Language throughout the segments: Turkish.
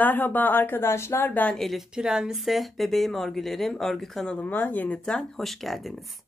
Merhaba arkadaşlar ben Elif Pirenvise Bebeğim Örgülerim örgü kanalıma yeniden hoş geldiniz.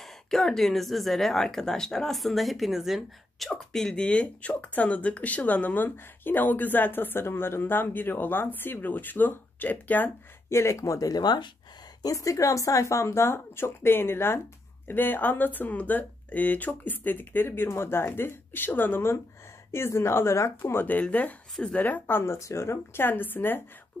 Gördüğünüz üzere arkadaşlar aslında hepinizin çok bildiği, çok tanıdık Işıl Hanım'ın yine o güzel tasarımlarından biri olan sivri uçlu cepken yelek modeli var. Instagram sayfamda çok beğenilen ve anlatımı da e, çok istedikleri bir modeldi. Işıl Hanım'ın iznini alarak bu modelde sizlere anlatıyorum. Kendisine bu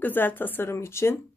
güzel tasarım için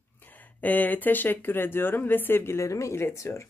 e, teşekkür ediyorum ve sevgilerimi iletiyorum.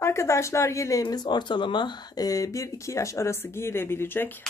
Arkadaşlar yeleğimiz ortalama e, 1-2 yaş arası giyilebilecek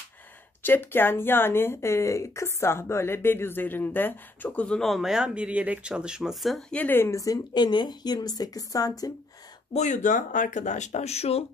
cepken yani e, kısa böyle bel üzerinde çok uzun olmayan bir yelek çalışması. Yeleğimizin eni 28 santim. Boyu da arkadaşlar şu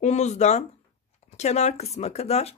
omuzdan kenar kısma kadar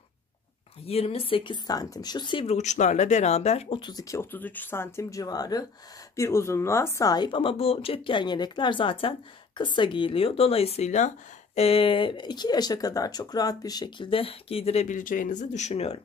28 santim. Şu sivri uçlarla beraber 32-33 santim civarı bir uzunluğa sahip. Ama bu cepken yelekler zaten kısa giyiliyor. Dolayısıyla 2 e, yaşa kadar çok rahat bir şekilde giydirebileceğinizi düşünüyorum.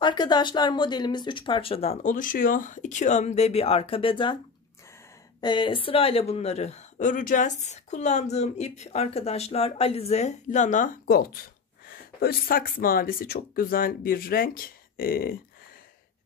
Arkadaşlar modelimiz 3 parçadan oluşuyor. 2 ön ve bir arka beden. E, sırayla bunları öreceğiz. Kullandığım ip arkadaşlar Alize Lana Gold. Böyle saks mavisi çok güzel bir renk. Ee,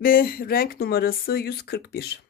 ve renk numarası 141.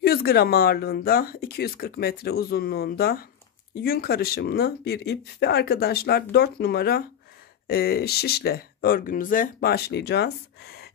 100 gram ağırlığında 240 metre uzunluğunda yün karışımlı bir ip ve arkadaşlar 4 numara e, şişle örgümüze başlayacağız.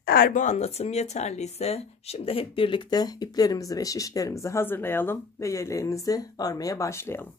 Eğer bu anlatım yeterliyse şimdi hep birlikte iplerimizi ve şişlerimizi hazırlayalım ve yeleğimizi örmeye başlayalım.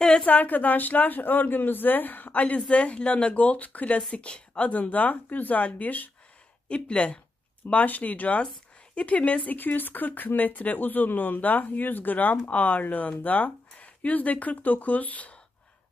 Evet arkadaşlar örgümüze Alize Lana Gold Klasik adında güzel bir iple başlayacağız. İpimiz 240 metre uzunluğunda 100 gram ağırlığında %49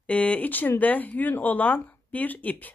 e, içinde yün olan bir ip.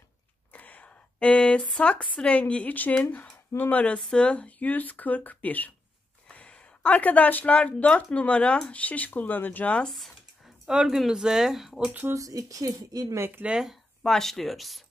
E, saks rengi için numarası 141. Arkadaşlar 4 numara şiş kullanacağız örgümüze 32 ilmekle başlıyoruz.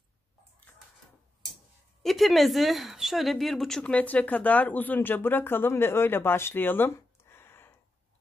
İpimizi şöyle bir buçuk metre kadar uzunca bırakalım ve öyle başlayalım.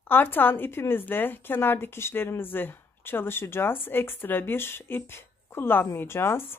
Artan ipimizle kenar dikişlerimizi çalışacağız. Ekstra bir ip kullanmayacağız.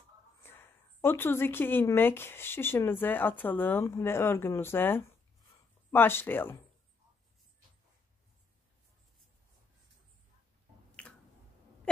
32 ilmek şişimize atalım ve örgümüze başlayalım.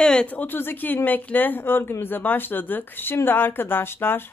Evet 32 ilmekle örgümüze başladık. Şimdi arkadaşlar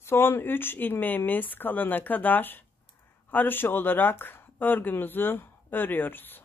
son 3 ilmeğimiz kalana kadar haroşa olarak örgümüzü örüyoruz.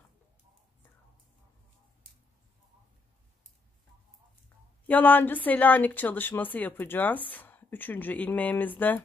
Yalancı selanik çalışması yapacağız. Üçüncü ilmeğimizde.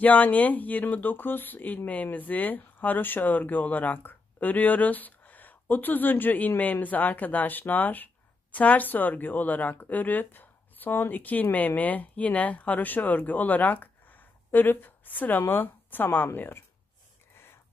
Yani 29 ilmeğimizi haroşa örgü olarak örüyoruz. 30. ilmeğimizi arkadaşlar ters örgü olarak örüp son 2 ilmeğimi yine haroşa örgü olarak örüp sıramı tamamlıyorum.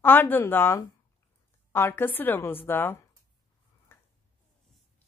Ardından arka sıramızda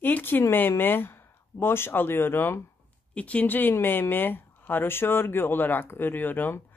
ilk ilmeğimi boş alıyorum. İkinci ilmeğimi haroşa örgü olarak örüyorum.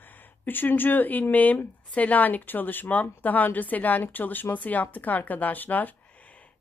Üçüncü ilmeğim Selanik çalışmam. Daha önce Selanik çalışması yaptık arkadaşlar.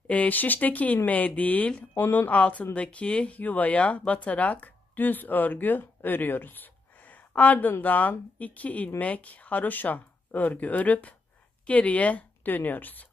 E, şişteki ilmeğe değil onun altındaki yuvaya batarak düz örgü örüyoruz. Ardından iki ilmek haroşa örgü örüp geriye dönüyoruz.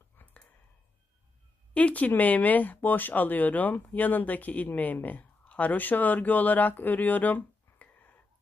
İlk ilmeğimi boş alıyorum. Yanındaki ilmeğimi haroşa örgü olarak örüyorum.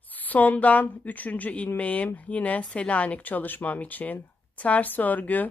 Sondan üçüncü ilmeğim yine Selanik çalışmam için ters örgü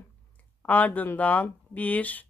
ardından bir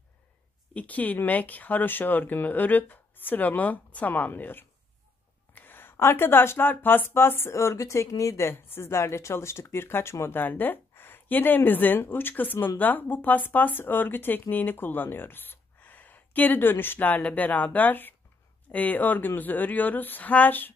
iki ilmek haroşa örgümü örüp sıramı tamamlıyorum. Arkadaşlar paspas örgü tekniği de sizlerle çalıştık birkaç modelde. Yeleğimizin uç kısmında bu paspas örgü tekniğini kullanıyoruz. Geri dönüşlerle beraber e, örgümüzü örüyoruz. Her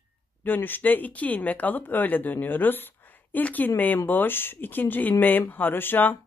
dönüşte 2 ilmek alıp öyle dönüyoruz. İlk ilmeğim boş, ikinci ilmeğim haroşa.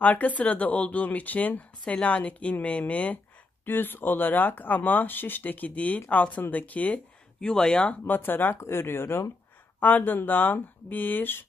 Arka sırada olduğum için Selanik ilmeğimi düz olarak ama şişteki değil altındaki yuvaya batarak örüyorum. Ardından bir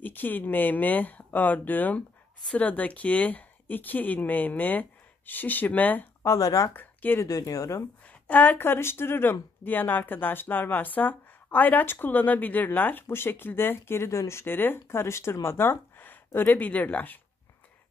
iki ilmeğimi ördüm. Sıradaki iki ilmeğimi şişime alarak geri dönüyorum. Eğer karıştırırım diyen arkadaşlar varsa ayraç kullanabilirler. Bu şekilde geri dönüşleri karıştırmadan örebilirler.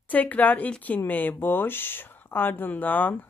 Tekrar ilk ilmeği boş, ardından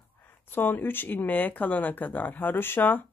son 3 ilmeğe kalana kadar haroşa,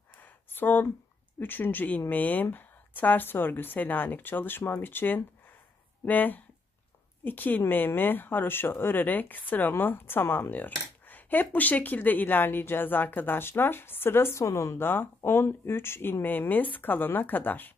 son 3. ilmeğim ters örgü selanik çalışmam için ve 2 ilmeğimi haroşa örerek sıramı tamamlıyorum. Hep bu şekilde ilerleyeceğiz arkadaşlar. Sıra sonunda 13 ilmeğimiz kalana kadar.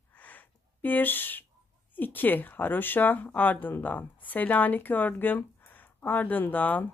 1 2 haroşa ardından selanik örgüm ardından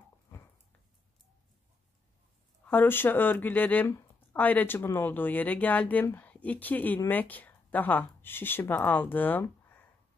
haroşa örgülerim ayracımın olduğu yere geldim. 2 ilmek daha şişime aldım.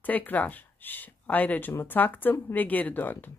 Tekrar ayracımı taktım ve geri döndüm.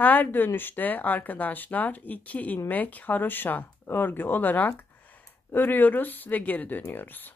Her dönüşte arkadaşlar 2 ilmek haroşa örgü olarak örüyoruz ve geri dönüyoruz.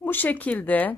Bu şekilde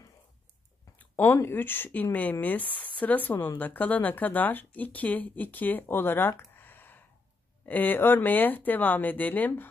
13 ilmeğimiz sıra sonunda kalana kadar 2 2 olarak e, örmeye devam edelim.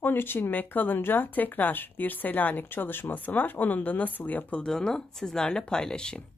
13 ilmek kalınca tekrar bir selanik çalışması var. Onun da nasıl yapıldığını sizlerle paylaşayım.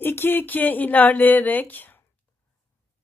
2 2 ilerleyerek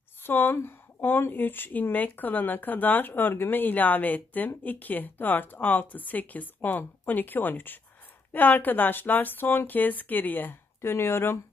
son 13 ilmek kalana kadar örgüme ilave ettim. 2 4 6 8 10 12 13 ve arkadaşlar son kez geriye dönüyorum.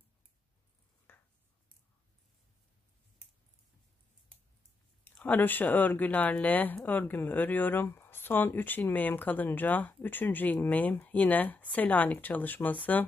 Haroşa örgülerle örgümü örüyorum. Son 3 ilmeğim kalınca 3. ilmeğim yine Selanik çalışması.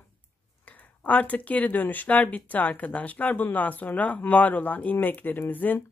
Artık geri dönüşler bitti arkadaşlar. Bundan sonra var olan ilmeklerimizin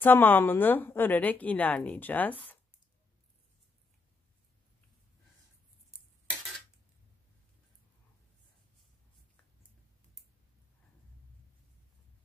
tamamını örerek ilerleyeceğiz.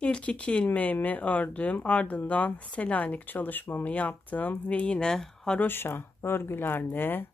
İlk iki ilmeğimi ördüm. Ardından selanik çalışmamı yaptım ve yine haroşa örgülerle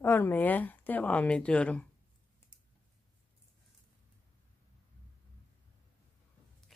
örmeye devam ediyorum.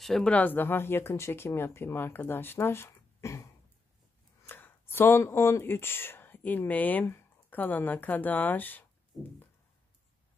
Şöyle biraz daha yakın çekim yapayım arkadaşlar. Son 13 ilmeğim kalana kadar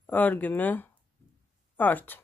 örgümü ört.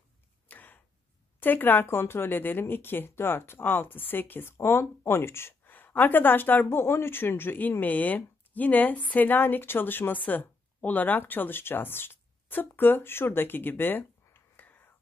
Tekrar kontrol edelim. 2, 4, 6, 8, 10, 13. Arkadaşlar bu 13. ilmeği yine Selanik çalışması olarak çalışacağız. Tıpkı şuradaki gibi.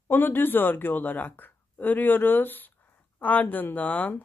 Onu düz örgü olarak örüyoruz. Ardından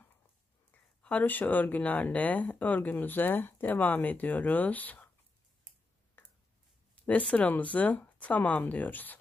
haroşa örgülerle örgümüze devam ediyoruz. Ve sıramızı tamamlıyoruz.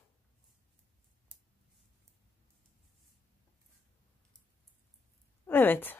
Evet.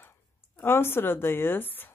Ön sıradayız.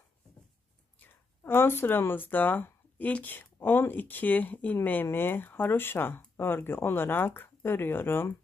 Ön sıramızda ilk 12 ilmeğimi haroşa örgü olarak örüyorum.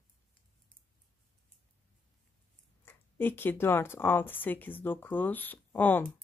2 4 6 8 9 10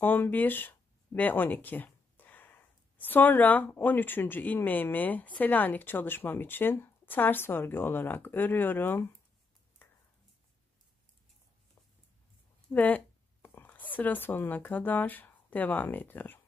11 ve 12 sonra 13. ilmeğimi selanik çalışmam için ters örgü olarak örüyorum ve sıra sonuna kadar devam ediyorum.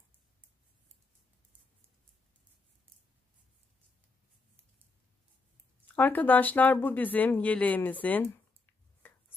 Arkadaşlar bu bizim yeleğimizin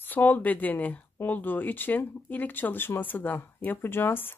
sol bedeni olduğu için ilik çalışması da yapacağız.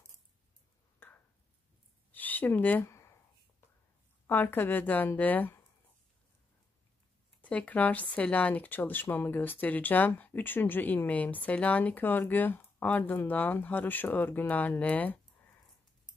Şimdi arka bedende Tekrar Selanik çalışmamı göstereceğim. Üçüncü ilmeğim Selanik örgü. Ardından haroşa örgülerle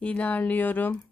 ilerliyorum.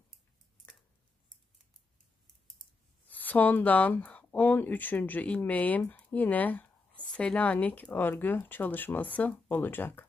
Sondan 13. ilmeğim yine Selanik örgü çalışması olacak.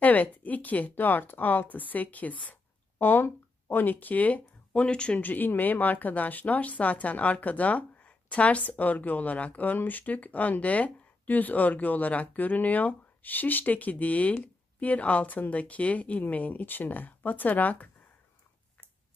Evet 2, 4, 6, 8, 10, 12, 13. ilmeğim arkadaşlar zaten arkada ters örgü olarak örmüştük. Önde düz örgü olarak görünüyor. Şişteki değil bir altındaki ilmeğin içine batarak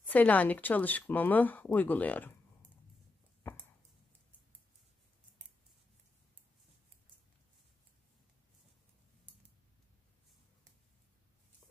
Selanik çalışmamı uyguluyorum.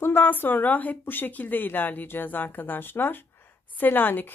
Bundan sonra hep bu şekilde ilerleyeceğiz arkadaşlar. Selanik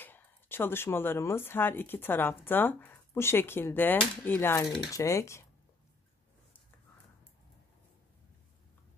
çalışmalarımız her iki tarafta bu şekilde ilerleyecek.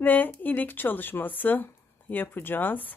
Ve ilik çalışması yapacağız.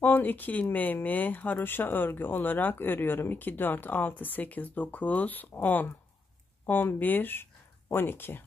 12 ilmeğimi haroşa örgü olarak örüyorum. 2 4 6 8 9 10 11 12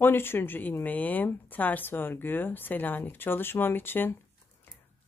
13. ilmeğim ters örgü Selanik çalışmam için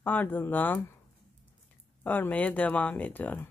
ardından örmeye devam ediyorum.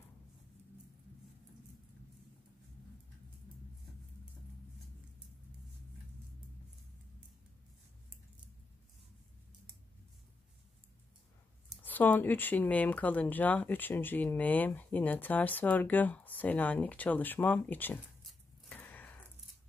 Son 3 ilmeğim kalınca 3. ilmeğim yine ters örgü Selanik çalışmam için.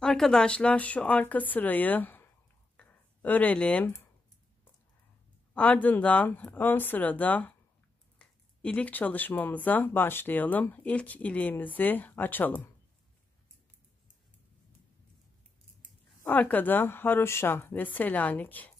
Arkadaşlar şu arka sırayı örelim. Ardından ön sırada ilik çalışmamıza başlayalım. İlk iliğimizi açalım. Arkada haroşa ve selanik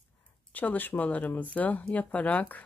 çalışmalarımızı yaparak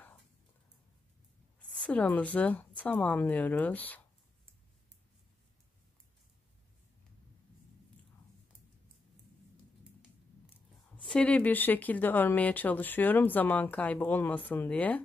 sıramızı tamamlıyoruz. Seri bir şekilde örmeye çalışıyorum zaman kaybı olmasın diye.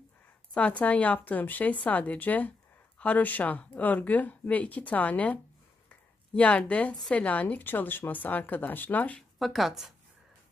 Zaten yaptığım şey sadece haroşa örgü ve iki tane yerde selanik çalışması arkadaşlar. Fakat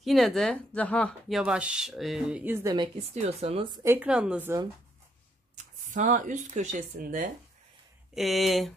yine de daha yavaş e, izlemek istiyorsanız ekranınızın sağ üst köşesinde e,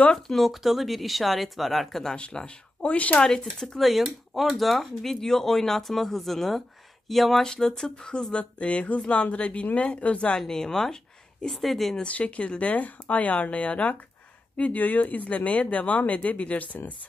4 noktalı bir işaret var arkadaşlar. O işareti tıklayın. Orada video oynatma hızını yavaşlatıp hızla, e, hızlandırabilme özelliği var. İstediğiniz şekilde ayarlayarak videoyu izlemeye devam edebilirsiniz.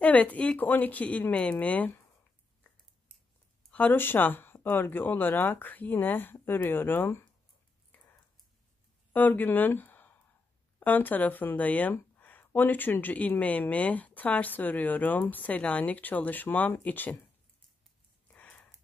Evet ilk 12 ilmeğimi haroşa örgü olarak yine örüyorum. Örgümün ön tarafındayım. 13. ilmeğimi ters örüyorum Selanik çalışmam için.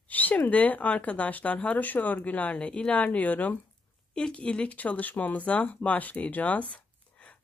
Şimdi arkadaşlar haroşa örgülerle ilerliyorum. İlk ilik çalışmamıza başlayacağız.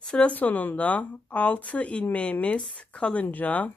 Sıra sonunda 6 ilmeğimiz kalınca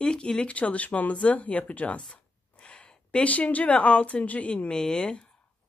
ilk ilik çalışmamızı yapacağız. 5. ve 6. ilmeği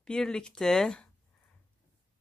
birlikte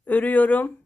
örüyorum.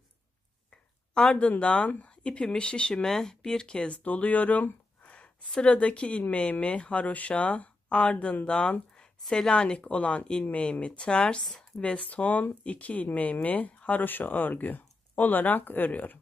Ardından ipimi şişime bir kez doluyorum. Sıradaki ilmeğimi haroşa ardından Selanik olan ilmeğimi ters ve son iki ilmeğimi haroşa örgü olarak örüyorum.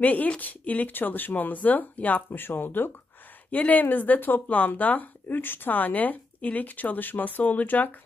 Ve ilk ilik çalışmamızı yapmış olduk. Yeleğimizde toplamda 3 tane ilik çalışması olacak.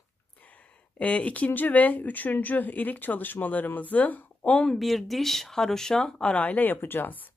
E, ikinci ve üçüncü ilik çalışmalarımızı 11 diş haroşa arayla yapacağız.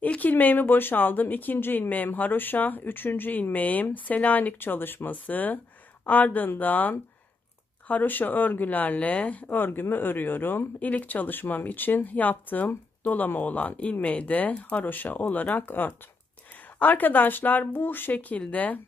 İlk ilmeğimi boşaldım. ikinci ilmeğim haroşa. Üçüncü ilmeğim selanik çalışması. Ardından haroşa örgülerle örgümü örüyorum. İlik çalışmam için yaptığım dolama olan ilmeği de haroşa olarak ört. Arkadaşlar bu şekilde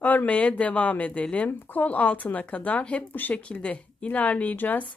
örmeye devam edelim. Kol altına kadar hep bu şekilde ilerleyeceğiz.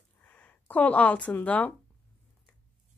Kol altında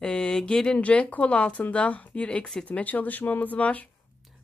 e, gelince kol altında bir eksiltme çalışmamız var.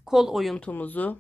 Kol oyuntumuzu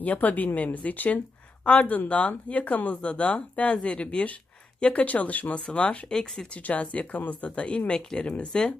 yapabilmemiz için ardından yakamızda da benzeri bir yaka çalışması var. Eksilteceğiz yakamızda da ilmeklerimizi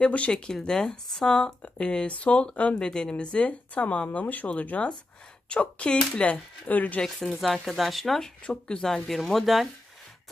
ve bu şekilde sağ e, sol ön bedenimizi tamamlamış olacağız. Çok keyifle öreceksiniz arkadaşlar. Çok güzel bir model.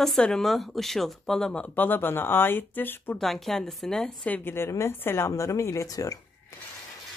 Tasarımı Işıl Balama, Balaban'a aittir. Buradan kendisine sevgilerimi, selamlarımı iletiyorum.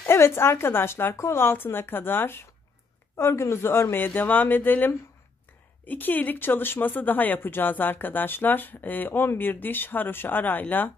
Evet arkadaşlar kol altına kadar Örgümüzü örmeye devam edelim. 2 ilik çalışması daha yapacağız arkadaşlar. 11 ee, diş haroşa arayla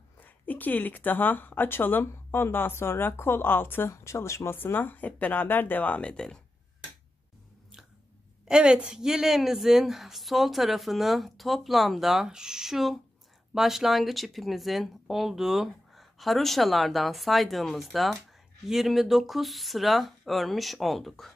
2 ilik daha açalım. Ondan sonra kol altı çalışmasına hep beraber devam edelim. Evet yeleğimizin sol tarafını toplamda şu başlangıç ipimizin olduğu haroşalardan saydığımızda 29 sıra örmüş olduk.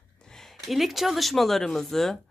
İlik çalışmalarımızı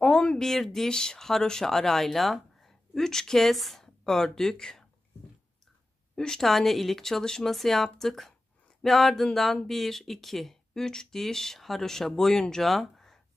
11 diş haroşa arayla 3 kez ördük. 3 tane ilik çalışması yaptık ve ardından 1 2 3 diş haroşa boyunca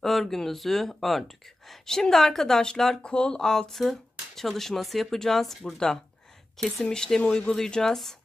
örgümüzü ördük. Şimdi arkadaşlar kol altı çalışması yapacağız. Burada kesim işlemi uygulayacağız.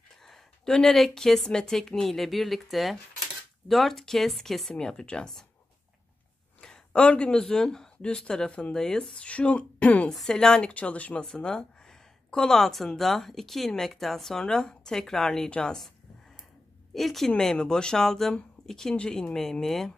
Dönerek kesme tekniğiyle birlikte 4 kez kesim yapacağız. Örgümüzün düz tarafındayız. Şu Selanik çalışmasını kol altında 2 ilmekten sonra tekrarlayacağız. İlk ilmeğimi boşaldım. ikinci ilmeğimi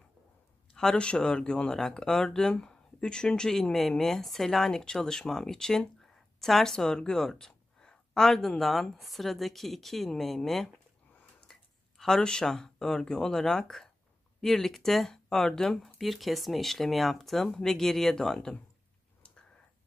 haroşa örgü olarak ördüm. Üçüncü ilmeğimi Selanik çalışmam için ters örgü ördüm. Ardından sıradaki iki ilmeğimi haroşa örgü olarak birlikte ördüm. Bir kesme işlemi yaptım ve geriye döndüm.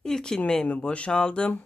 İlk ilmeğimi boşaldım.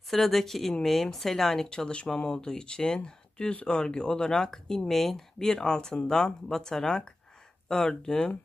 Sıradaki ilmeğim Selanik çalışmam olduğu için düz örgü olarak ilmeğin bir altından batarak ördüm.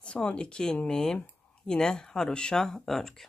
Son iki ilmeğim yine haroşa örgü.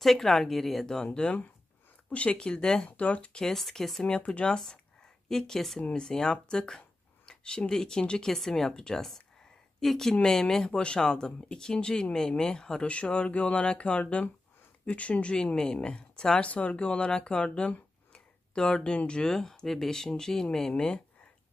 Tekrar geriye döndüm. Bu şekilde dört kez kesim yapacağız. İlk kesimimizi yaptık. Şimdi ikinci kesim yapacağız. İlk ilmeğimi boşaldım. İkinci ilmeğimi haroşa örgü olarak ördüm. Üçüncü ilmeğimi ters örgü olarak ördüm. Dördüncü ve beşinci ilmeğimi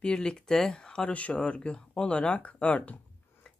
birlikte haroşa örgü olarak ördüm.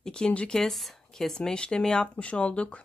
İkinci kez kesme işlemi yapmış olduk.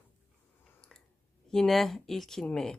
Yine ilk ilmeği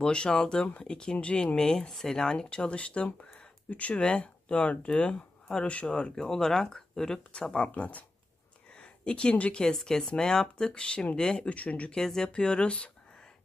boşaldım. İkinci ilmeği selanik çalıştım. Üçü ve dördü haroşa örgü olarak örüp tamamladım. İkinci kez kesme yaptık. Şimdi üçüncü kez yapıyoruz.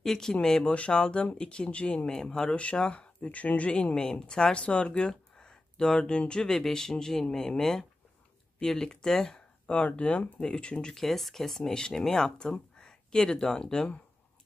İlk ilmeği boşaldım. ikinci ilmeğim haroşa. Üçüncü ilmeğim ters örgü. Dördüncü ve beşinci ilmeğimi birlikte ördüm ve üçüncü kez kesme işlemi yaptım. Geri döndüm.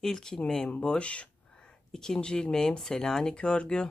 İlk ilmeğim boş. ikinci ilmeğim selanik örgü.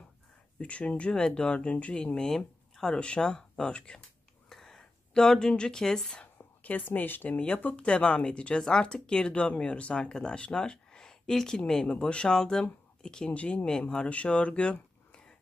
Üçüncü ve dördüncü ilmeğim haroşa örgü. Dördüncü kez kesme işlemi yapıp devam edeceğiz. Artık geri dönmüyoruz arkadaşlar. İlk ilmeğimi boşaldım. ikinci ilmeğim haroşa örgü.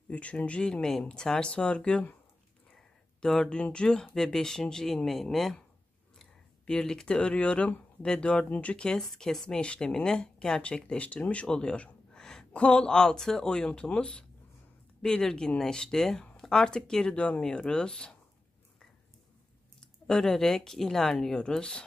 Üçüncü ilmeğim ters örgü. Dördüncü ve beşinci ilmeğimi birlikte örüyorum ve dördüncü kez kesme işlemini gerçekleştirmiş oluyorum. Kol altı oyuntumuz belirginleşti. Artık geri dönmüyoruz. Örerek ilerliyoruz.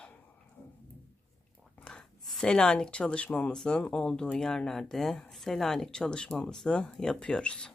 Selanik çalışmamızın olduğu yerlerde Selanik çalışmamızı yapıyoruz.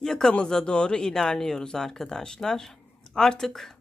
Yakamıza doğru ilerliyoruz arkadaşlar. Artık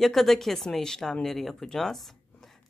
yakada kesme işlemleri yapacağız.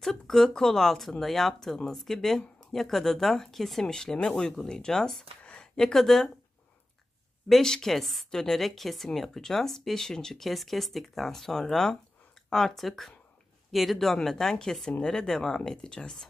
Tıpkı kol altında yaptığımız gibi yakada da kesim işlemi uygulayacağız. Yakada 5 kez dönerek kesim yapacağız. 5. kez kestikten sonra artık geri dönmeden kesimlere devam edeceğiz.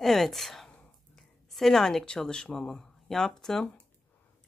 Evet. Selanik çalışmamı yaptım.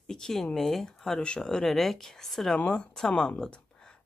2 ilmeği haroşa örerek sıramı tamamladım.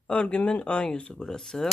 Örgümün ön yüzü burası.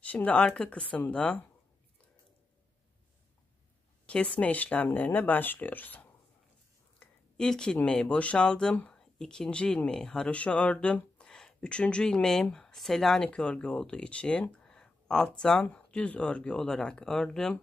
Şimdi arka kısımda kesme işlemlerine başlıyoruz. İlk ilmeği boşaldım. ikinci ilmeği haroşa ördüm. Üçüncü ilmeğim Selanik örgü olduğu için alttan düz örgü olarak ördüm.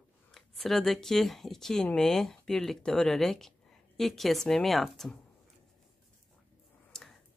Sıradaki iki ilmeği birlikte örerek ilk kesmemi yaptım.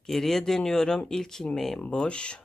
Geriye dönüyorum. İlk ilmeğim boş.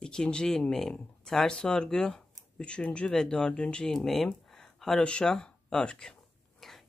ikinci ilmeğim ters örgü. Üçüncü ve dördüncü ilmeğim haroşa örgü.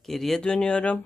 Geriye dönüyorum.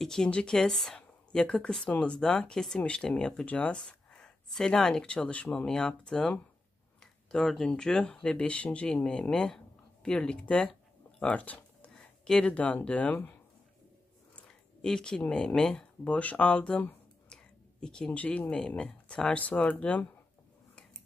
ikinci kez yaka kısmımızda kesim işlemi yapacağız. Selanik çalışmamı yaptım. Dördüncü ve beşinci ilmeğimi birlikte ördüm. Geri döndüm. İlk ilmeğimi boş aldım. İkinci ilmeğimi ters ördüm.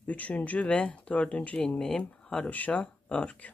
Üçüncü ve dördüncü ilmeğim haroşa örgü.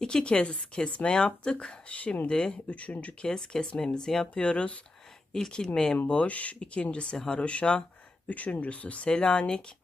İki kez kesme yaptık. Şimdi üçüncü kez kesmemizi yapıyoruz. İlk ilmeğim boş, ikincisi haroşa, üçüncüsü selanik,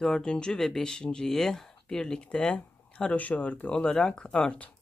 dördüncü ve beşinciyi birlikte haroşa örgü olarak ördüm.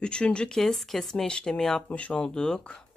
Üçüncü kez kesme işlemi yapmış olduk.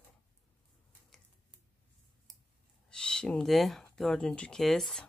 Şimdi dördüncü kez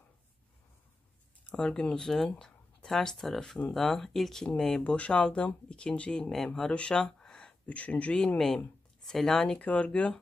örgümüzün ters tarafında ilk ilmeği boşaldım. ikinci ilmeğim haroşa, üçüncü ilmeğim selanik örgü,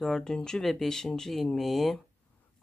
dördüncü ve beşinci ilmeği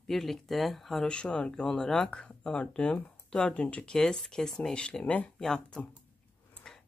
birlikte haroşa örgü olarak ördüm. Dördüncü kez kesme işlemi yaptım.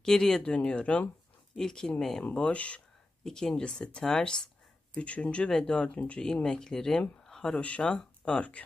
Geriye dönüyorum. İlk ilmeğim boş, ikincisi ters, üçüncü ve dördüncü ilmeklerim haroşa örgü.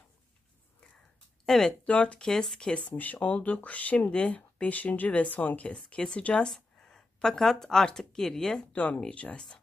Evet 4 kez kesmiş olduk. Şimdi 5. ve son kez keseceğiz. Fakat artık geriye dönmeyeceğiz.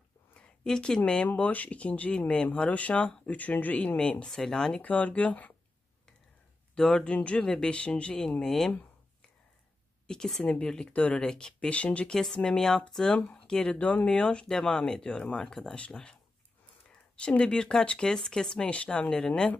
İlk ilmeğim boş, ikinci ilmeğim haroşa, üçüncü ilmeğim selanik örgü, dördüncü ve beşinci ilmeğim ikisini birlikte örerek beşinci kesmemi yaptım. Geri dönmüyor, devam ediyorum arkadaşlar. Şimdi birkaç kez kesme işlemlerini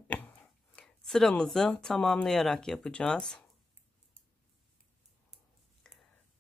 sıramızı tamamlayarak yapacağız.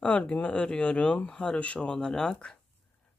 Örgümü örüyorum haroşa olarak.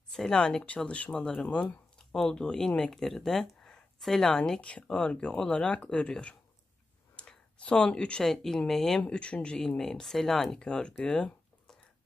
Selanik çalışmalarımın olduğu ilmekleri de Selanik örgü olarak örüyorum. Son 3 ilmeğim, 3. ilmeğim Selanik örgü.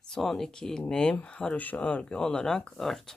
Son 2 ilmeğim haroşa örgü olarak ördüm.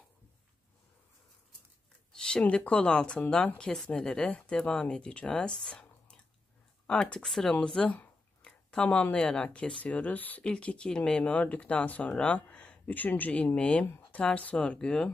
Şimdi kol altından kesmelere devam edeceğiz. Artık sıramızı tamamlayarak kesiyoruz. İlk iki ilmeğimi ördükten sonra üçüncü ilmeğim ters örgü,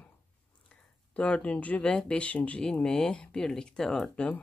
dördüncü ve beşinci ilmeği birlikte ördüm.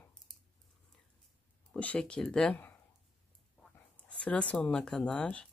Bu şekilde sıra sonuna kadar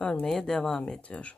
örmeye devam ediyorum.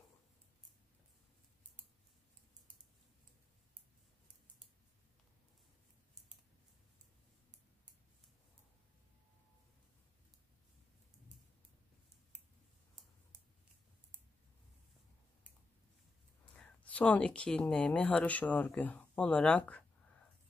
son iki ilmeğimi haroşa örgü olarak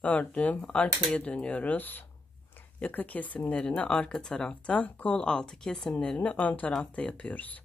ördüm arkaya dönüyoruz yaka kesimlerini arka tarafta kol altı kesimlerini ön tarafta yapıyoruz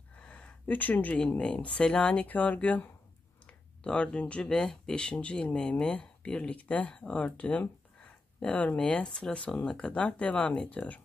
üçüncü ilmeğim selanik örgü dördüncü ve beşinci ilmeğimi birlikte ördüm ve örmeye sıra sonuna kadar devam ediyorum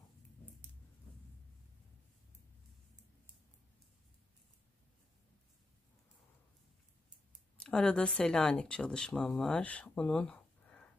Arada Selanik çalışmam var. Onun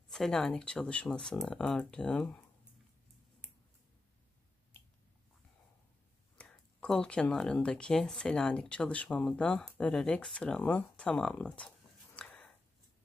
Selanik çalışmasını ördüm. Kol kenarındaki Selanik çalışmamı da örerek sıramı tamamladım.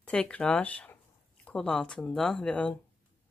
Tekrar kol altında ve ön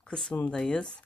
kısımdayız.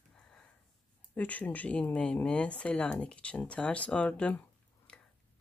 Üçüncü ilmeğimi Selanik için ters ördüm.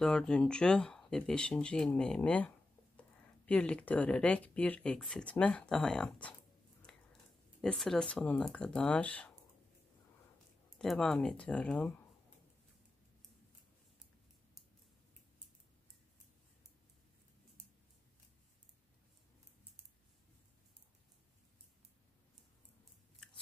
Dördüncü ve beşinci ilmeğimi birlikte örerek bir eksiltme daha yaptım. Ve sıra sonuna kadar devam ediyorum.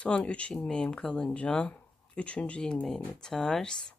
Son 3 ilmeğim kalınca 3. ilmeğimi ters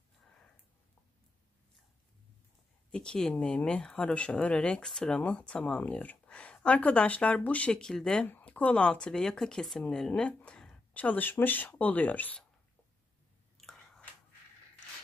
2 ilmeğimi haroşa örerek sıramı tamamlıyorum. Arkadaşlar bu şekilde kol altı ve yaka kesimlerini çalışmış oluyoruz.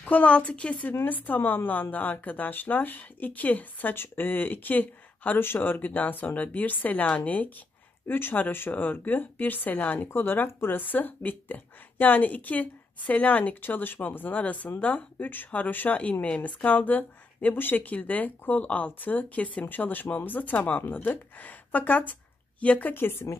Kol altı kesimimiz tamamlandı arkadaşlar. 2 saç 2 e, haroşa örgüden sonra bir selanik, 3 haroşa örgü, bir selanik olarak burası bitti. Yani 2 selanik çalışmamızın arasında 3 haroşa ilmeğimiz kaldı ve bu şekilde kol altı kesim çalışmamızı tamamladık. Fakat yaka kesimi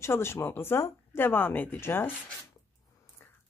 çalışmamıza devam edeceğiz.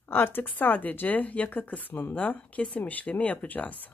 Artık sadece yaka kısmında kesim işlemi yapacağız.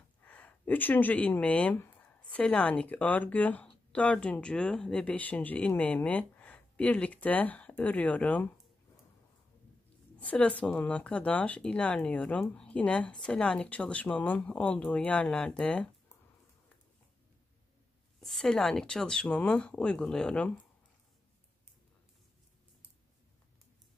Üçüncü ilmeğim Selanik örgü. Dördüncü ve beşinci ilmeğimi birlikte örüyorum. Sıra sonuna kadar ilerliyorum. Yine Selanik çalışmamın olduğu yerlerde Selanik çalışmamı uyguluyorum.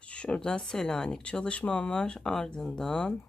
Şurada Selanik çalışmam var. Ardından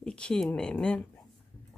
iki ilmeğimi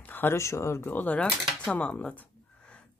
haroşa örgü olarak tamamladım.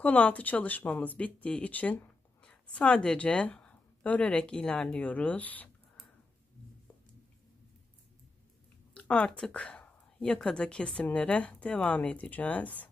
Kol altı çalışmamız bittiği için sadece örerek ilerliyoruz. Artık yakada kesimlere devam edeceğiz.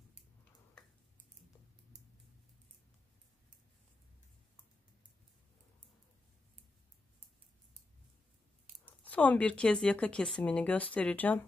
Son bir kez yaka kesimini göstereceğim.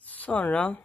Sonra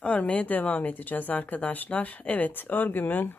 örmeye devam edeceğiz arkadaşlar. Evet örgümün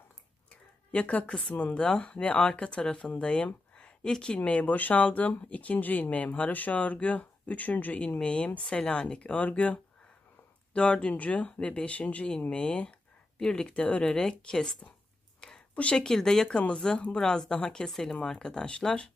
yaka kısmında ve arka tarafındayım. İlk ilmeği boşaldım. ikinci ilmeğim haroşa örgü. Üçüncü ilmeğim selanik örgü. Dördüncü ve beşinci ilmeği birlikte örerek kestim. Bu şekilde yakamızı biraz daha keselim arkadaşlar.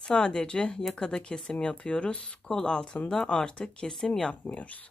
Sadece yakada kesim yapıyoruz. Kol altında artık kesim yapmıyoruz.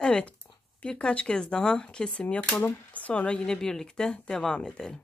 Evet birkaç kez daha kesim yapalım. Sonra yine birlikte devam edelim.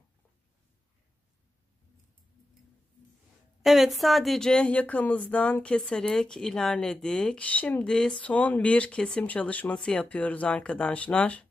Evet sadece yakamızdan keserek ilerledik. Şimdi son bir kesim çalışması yapıyoruz arkadaşlar.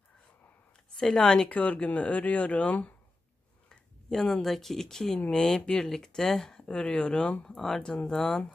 Selanik örgümü örüyorum. Yanındaki iki ilmeği birlikte örüyorum. Ardından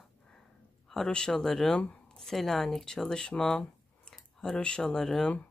haroşalarım, Selanik çalışmam, haroşalarım,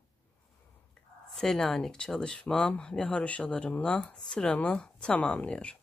Selanik çalışmam ve haroşalarımla sıramı tamamlıyorum.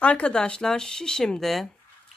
Arkadaşlar şişimde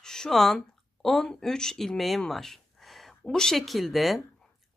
şu an 13 ilmeğim var. Bu şekilde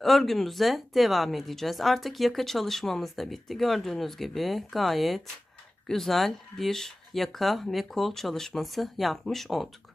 örgümüze devam edeceğiz. Artık yaka çalışmamız da bitti. Gördüğünüz gibi gayet güzel bir yaka ve kol çalışması yapmış olduk.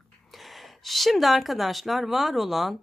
Şimdi arkadaşlar var olan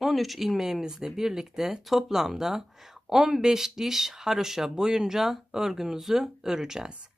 13 ilmeğimizle birlikte toplamda 15 diş haroşa boyunca örgümüzü öreceğiz.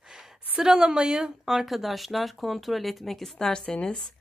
Sıralamayı arkadaşlar kontrol etmek isterseniz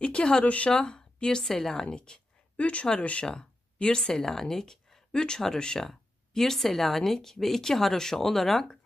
2 haroşa 1 selanik, 3 haroşa 1 selanik, 3 haroşa 1 selanik ve 2 haroşa olarak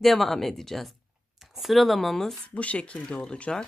devam edeceğiz. Sıralamamız bu şekilde olacak.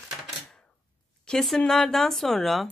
Kesimlerden sonra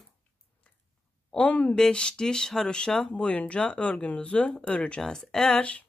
15 diş haroşa boyunca örgümüzü öreceğiz. Eğer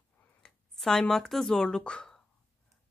saymakta zorluk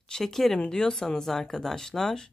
çekerim diyorsanız arkadaşlar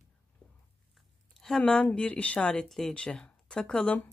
hemen bir işaretleyici takalım.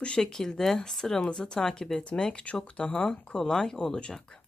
Bu şekilde sıramızı takip etmek çok daha kolay olacak.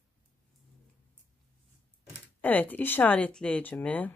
Evet işaretleyicimi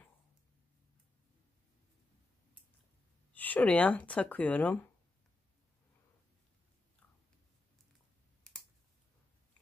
şuraya takıyorum.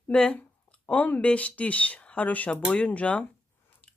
Ve 15 diş haroşa boyunca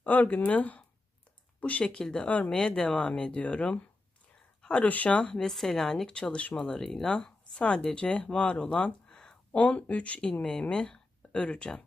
örgümü bu şekilde örmeye devam ediyorum. Haroşa ve selanik çalışmalarıyla sadece var olan 13 ilmeğimi öreceğim.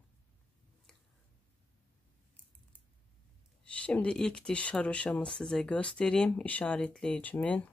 Şimdi ilk diş haroşamı size göstereyim. İşaretleyicimin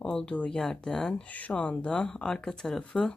olduğu yerden şu anda arka tarafı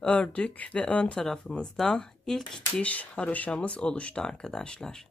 ördük ve ön tarafımızda ilk diş haroşamız oluştu arkadaşlar.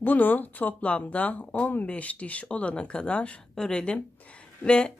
Bunu toplamda 15 diş olana kadar örelim ve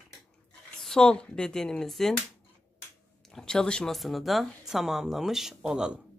sol bedenimizin çalışmasını da tamamlamış olalım.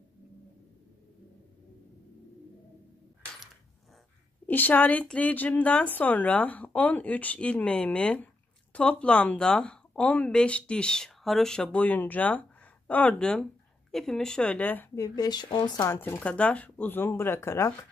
İşaretleyicimden sonra 13 ilmeğimi toplamda 15 diş haroşa boyunca ördüm. İpimi şöyle bir 5-10 santim kadar uzun bırakarak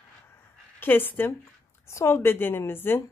kestim. Sol bedenimizin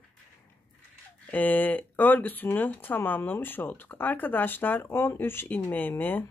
e, örgüsünü tamamlamış olduk. Arkadaşlar 13 ilmeğimi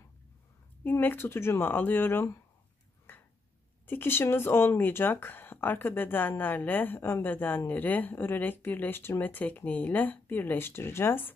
ilmek tutucuma alıyorum. Dikişimiz olmayacak. Arka bedenlerle ön bedenleri örerek birleştirme tekniğiyle birleştireceğiz.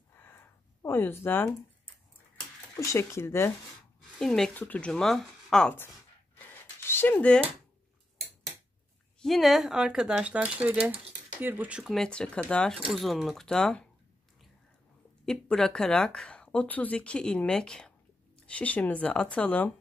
O yüzden bu şekilde ilmek tutucuma aldım. Şimdi yine arkadaşlar şöyle bir buçuk metre kadar uzunlukta ip bırakarak 32 ilmek şişimize atalım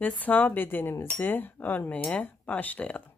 ve sağ bedenimizi örmeye başlayalım.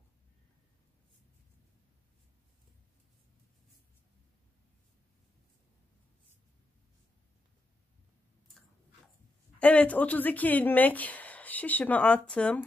Evet 32 ilmek şişime attım.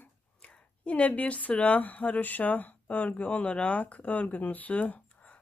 Yine bir sıra haroşa örgü olarak örgümüzü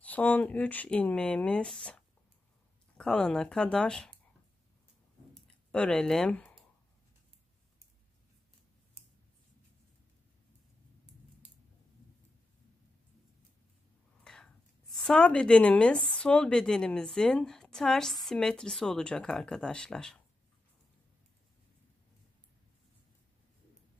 son 3 ilmeğimiz kalana kadar örelim. Sağ bedenimiz sol bedenimizin ters simetrisi olacak arkadaşlar.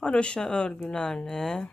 Haroşa örgülerle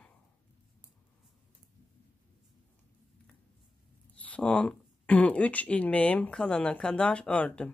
son 3 ilmeğim kalana kadar ördüm.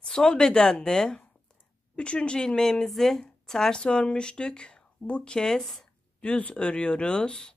Sol bedende 3. ilmeğimizi ters örmüştük. Bu kez düz örüyoruz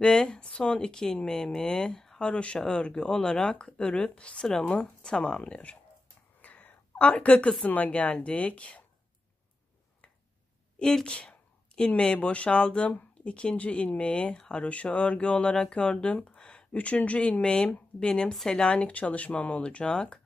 ve son 2 ilmeğimi haroşa örgü olarak örüp sıramı tamamlıyorum. Arka kısma geldik. İlk ilmeği boşaldım. İkinci ilmeği haroşa örgü olarak ördüm. Üçüncü ilmeğim benim selanik çalışmam olacak.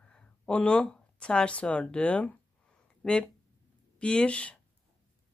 Onu ters ördüm. Ve bir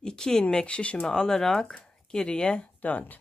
iki ilmek şişimi alarak geriye döndüm.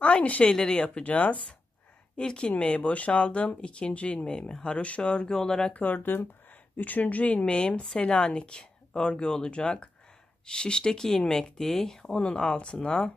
Aynı şeyleri yapacağız. İlk ilmeği boşaldım. ikinci ilmeğimi haroşa örgü olarak ördüm. Üçüncü ilmeğim selanik örgü olacak şişteki ilmek değil onun altına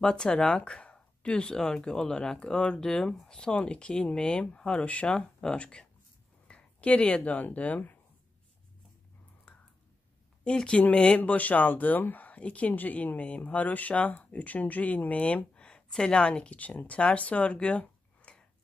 batarak düz örgü olarak ördüm. Son iki ilmeğim haroşa örgü geriye döndüm. İlk ilmeği boşaldım. İkinci ilmeğim haroşa üçüncü ilmeğim selanik için ters örgü.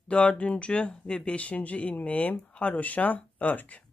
Dördüncü ve beşinci ilmeğim haroşa örgü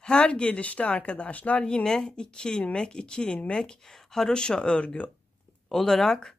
her gelişte arkadaşlar yine 2 ilmek 2 ilmek haroşa örgü olarak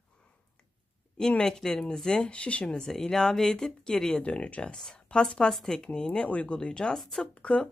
ilmeklerimizi şişimize ilave edip geriye döneceğiz. Paspas tekniğini uygulayacağız. Tıpkı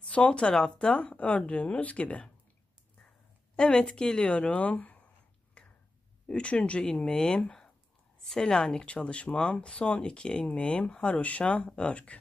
sol tarafta ördüğümüz gibi. Evet geliyorum. Üçüncü ilmeğim Selanik çalışmam. Son iki ilmeğim haroşa örgü.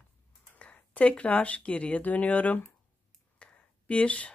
Tekrar geriye dönüyorum. 1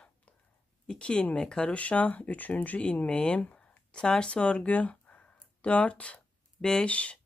2 ilmek haroşa 3. ilmeğim ters örgü 4 5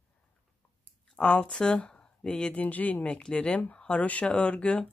6 ve 7. ilmeklerim haroşa örgü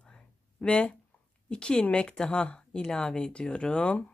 ve 2 ilmek daha ilave ediyorum.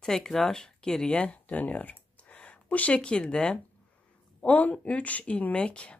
Tekrar geriye dönüyorum. Bu şekilde 13 ilmek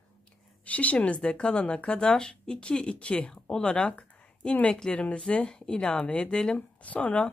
şişimizde kalana kadar 2 2 olarak ilmeklerimizi ilave edelim. Sonra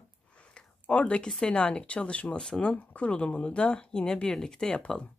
oradaki selanik çalışmasının kurulumunu da yine birlikte yapalım.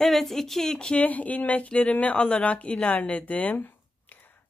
Evet 2 2 ilmeklerimi alarak ilerledim.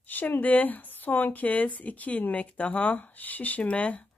Şimdi son kez 2 ilmek daha şişime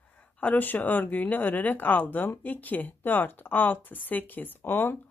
haroşa örgüyle örerek aldım. 2 4 6 8 10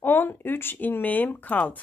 13 ilmeğim kaldı.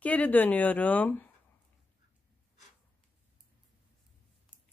Geri dönüyorum.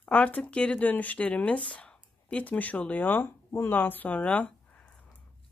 Artık geri dönüşlerimiz bitmiş oluyor. Bundan sonra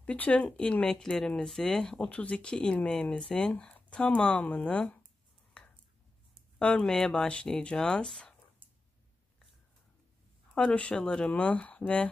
bütün ilmeklerimizi 32 ilmeğimizin tamamını örmeye başlayacağız haroşalarımı ve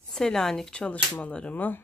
Selanik çalışmalarımı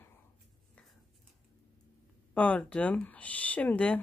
ördüm. Şimdi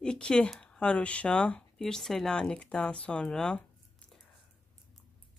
iki haroşa bir selanikten sonra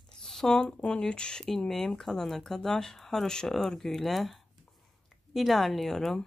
son 13 ilmeğim kalana kadar haroşa örgüyle ilerliyorum.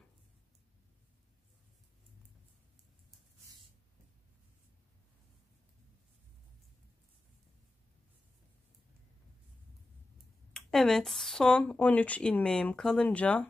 Evet son 13 ilmeğim kalınca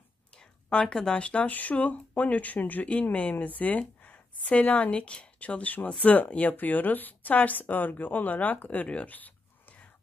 arkadaşlar şu 13. ilmeğimizi Selanik çalışması yapıyoruz. Ters örgü olarak örüyoruz.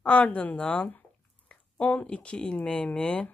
Ardından 12 ilmeğimi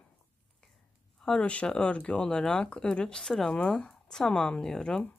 haroşa örgü olarak örüp sıramı tamamlıyorum.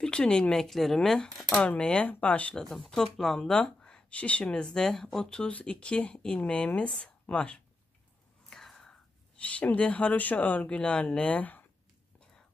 Bütün ilmeklerimi örmeye başladım. Toplamda şişimizde 32 ilmeğimiz var. Şimdi haroşa örgülerle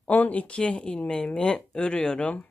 12 ilmeğimi örüyorum.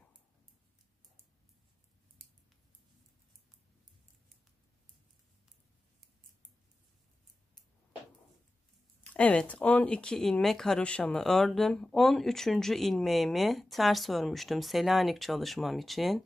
Evet 12 ilmek haroşamı ördüm. 13. ilmeğimi ters örmüştüm Selanik çalışmam için.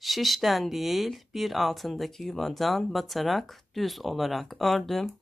Şişten değil bir altındaki yuvadan batarak düz olarak ördüm.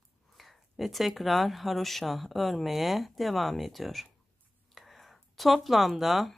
Ve tekrar haroşa örmeye devam ediyorum. Toplamda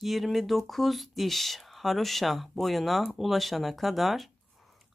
29 diş haroşa boyuna ulaşana kadar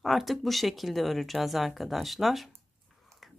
artık bu şekilde öreceğiz arkadaşlar.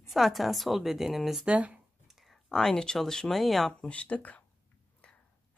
Zaten sol bedenimizde aynı çalışmayı yapmıştık.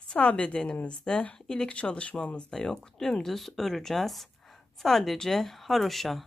Sağ bedenimizde ilik çalışmamız da yok. Dümdüz öreceğiz. Sadece haroşa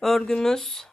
örgümüz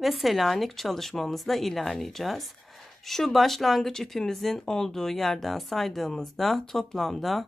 ve selanik çalışmamızla ilerleyeceğiz. Şu başlangıç ipimizin olduğu yerden saydığımızda toplamda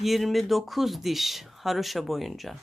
29 diş haroşa boyunca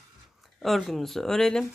örgümüzü örelim.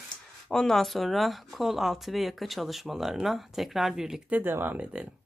Ondan sonra kol altı ve yaka çalışmalarına tekrar birlikte devam edelim.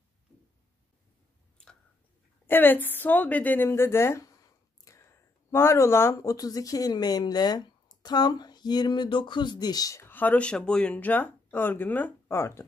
Evet sol bedenimde de var olan 32 ilmeğimle tam 29 diş haroşa boyunca örgümü ördüm.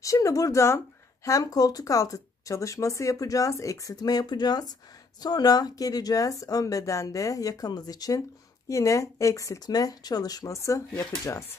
Şimdi buradan hem koltuk altı çalışması yapacağız, eksiltme yapacağız. Sonra geleceğiz ön bedende yakamız için yine eksiltme çalışması yapacağız.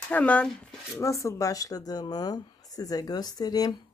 Hemen nasıl başladığımı size göstereyim.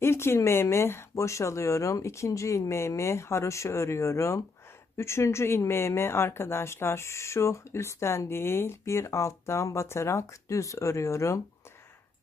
İlk ilmeğimi boşalıyorum. ikinci ilmeğimi haroşa örüyorum. Üçüncü ilmeğimi arkadaşlar şu üstten değil bir alttan batarak düz örüyorum.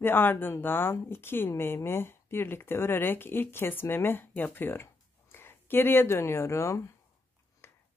Ve ardından iki ilmeğimi birlikte örerek ilk kesmemi yapıyorum. Geriye dönüyorum.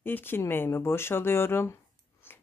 İlk ilmeğimi boşalıyorum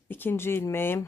ikinci ilmeğim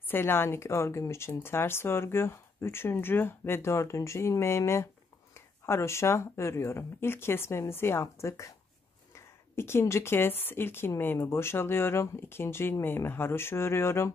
Selanik örgüm için ters örgü üçüncü ve dördüncü ilmeğimi haroşa örüyorum. İlk kesmemizi yaptık. İkinci kez ilk ilmeğimi boşalıyorum. İkinci ilmeğimi haroşa örüyorum.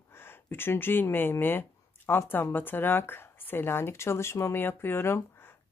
Üçüncü ilmeğimi alttan batarak Selanik çalışmamı yapıyorum.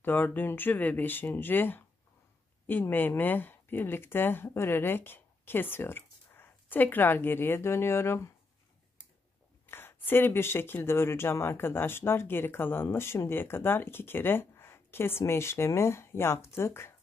Dördüncü ve beşinci ilmeğimi birlikte örerek kesiyorum. Tekrar geriye dönüyorum. Seri bir şekilde öreceğim arkadaşlar. Geri kalanını şimdiye kadar iki kere kesme işlemi yaptık.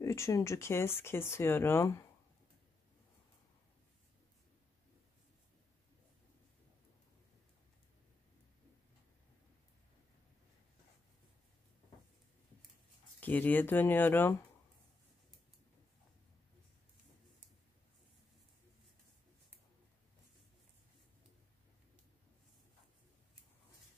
Üçüncü kez kesiyorum. Geriye dönüyorum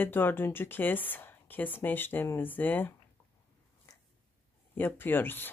ve dördüncü kez kesme işlemimizi yapıyoruz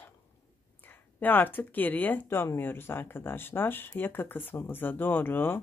ve artık geriye dönmüyoruz arkadaşlar yaka kısmımıza doğru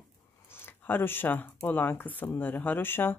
haroşa olan kısımları haroşa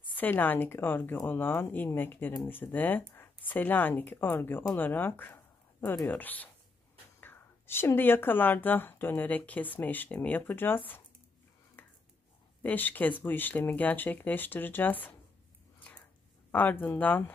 Selanik örgü olan ilmeklerimizi de Selanik örgü olarak örüyoruz. Şimdi yakalarda dönerek kesme işlemi yapacağız. 5 kez bu işlemi gerçekleştireceğiz. ardından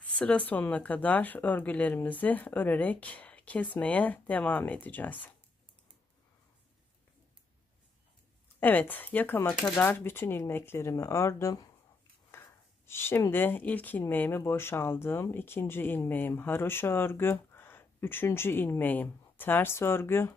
sıra sonuna kadar örgülerimizi örerek kesmeye devam edeceğiz. Evet yakama kadar bütün ilmeklerimi ördüm. Şimdi ilk ilmeğimi boşaldım. ikinci ilmeğim haroşa örgü. Üçüncü ilmeğim ters örgü.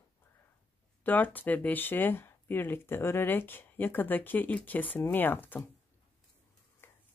4 ve 5'i birlikte örerek yakadaki ilk kesimimi yaptım.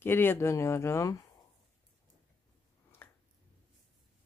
Geriye dönüyorum.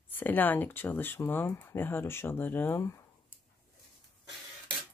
Selanik çalışmam ve haroşalarım.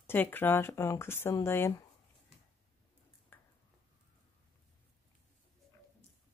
Tekrar ön kısımdayım.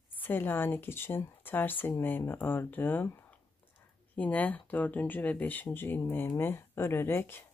Selanik için ters ilmeğimi ördüm. Yine dördüncü ve beşinci ilmeğimi örerek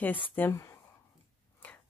kestim.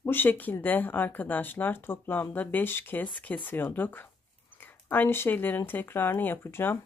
Bu şekilde arkadaşlar toplamda 5 kez kesiyorduk. Aynı şeylerin tekrarını yapacağım.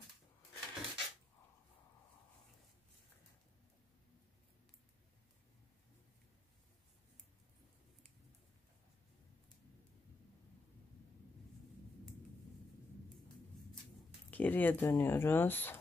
Geriye dönüyoruz.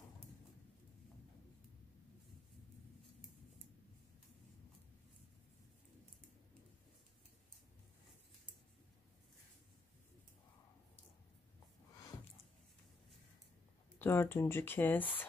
Dördüncü kez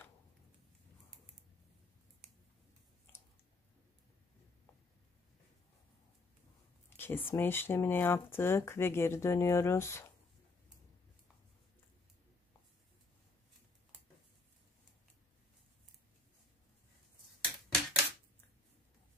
kesme işlemini yaptık ve geri dönüyoruz.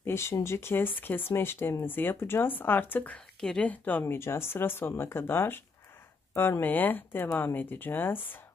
Beşinci kez kesme işlemimizi yapacağız. Artık geri dönmeyeceğiz. Sıra sonuna kadar örmeye devam edeceğiz.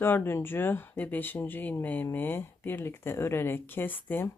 Dördüncü ve beşinci ilmeğimi birlikte örerek kestim.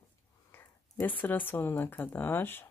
Ve sıra sonuna kadar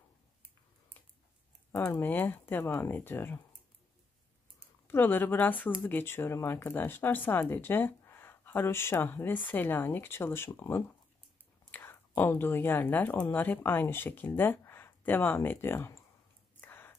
örmeye devam ediyorum. Buraları biraz hızlı geçiyorum arkadaşlar. Sadece haroşa ve selanik çalışmamın olduğu yerler onlar hep aynı şekilde devam ediyor.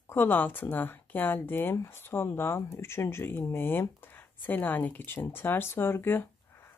Kol altına geldim. Sondan 3. ilmeğim Selanik için ters örgü.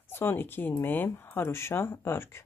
Son iki ilmeğim haroşa örgü.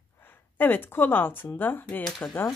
Evet kol altında ve yakada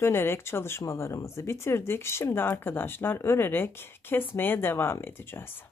dönerek çalışmalarımızı bitirdik. Şimdi arkadaşlar örerek kesmeye devam edeceğiz.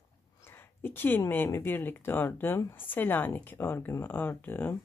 2 ilmeğimi birlikte ördüm. Selanik örgümü ördüm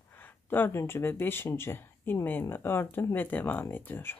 dördüncü ve beşinci ilmeğimi ördüm ve devam ediyorum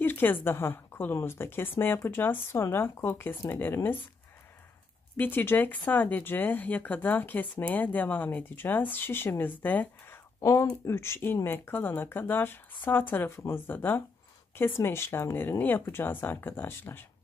bir kez daha kolumuzda kesme yapacağız sonra kol kesmelerimiz bitecek sadece yakada kesmeye devam edeceğiz şişimizde 13 ilmek kalana kadar sağ tarafımızda da kesme işlemlerini yapacağız arkadaşlar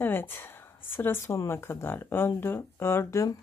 Evet sıra sonuna kadar öndü, ördüm.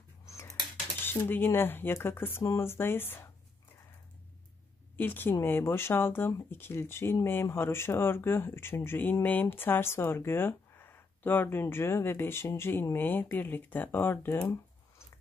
Şimdi yine yaka kısmımızdayız. İlk ilmeği boşaldım. İkinci ilmeğim haroşa örgü. Üçüncü ilmeğim ters örgü. Dördüncü ve beşinci ilmeği birlikte ördüm.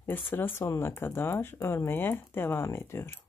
Ve sıra sonuna kadar örmeye devam ediyorum.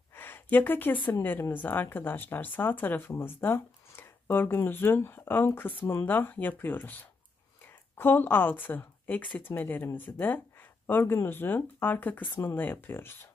Yaka kesimlerimizi arkadaşlar sağ tarafımızda örgümüzün ön kısmında yapıyoruz kol altı eksiltmelerimizi de örgümüzün arka kısmında yapıyoruz.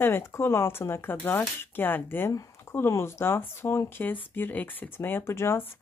Evet kol altına kadar geldim. Kolumuzda son kez bir eksiltme yapacağız.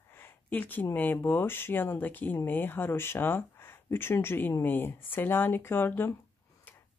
İlk ilmeği boş, yanındaki ilmeği haroşa, üçüncü ilmeği selanik ördüm.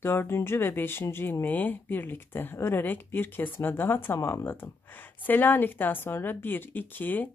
Dördüncü ve beşinci ilmeği birlikte örerek bir kesme daha tamamladım. Selanikten sonra bir, iki,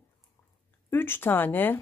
üç tane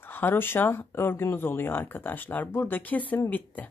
haroşa örgümüz oluyor arkadaşlar. Burada kesim bitti.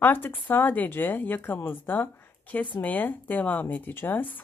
Artık sadece yakamızda kesmeye devam edeceğiz.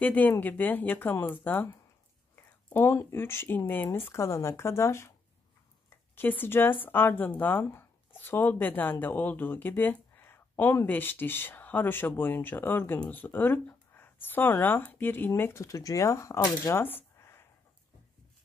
Dediğim gibi yakamızda 13 ilmeğimiz kalana kadar keseceğiz. Ardından sol bedende olduğu gibi 15 diş haroşa boyunca örgümüzü örüp sonra bir ilmek tutucuya alacağız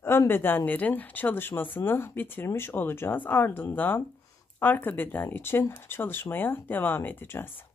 ön bedenlerin çalışmasını bitirmiş olacağız. Ardından arka beden için çalışmaya devam edeceğiz.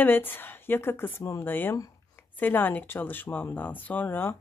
Evet yaka kısmındayım. Selanik çalışmamdan sonra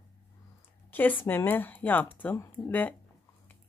kesmemi yaptım ve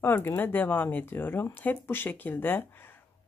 örgüme devam ediyorum. Hep bu şekilde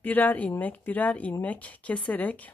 birer ilmek birer ilmek keserek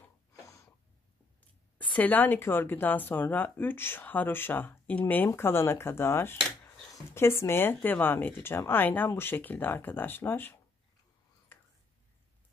Selanik örgüden sonra 3 haroşa ilmeğim kalana kadar kesmeye devam edeceğim. Aynen bu şekilde arkadaşlar.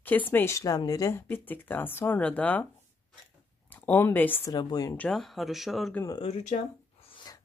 Kesme işlemleri bittikten sonra da 15 sıra boyunca haroşa örgümü öreceğim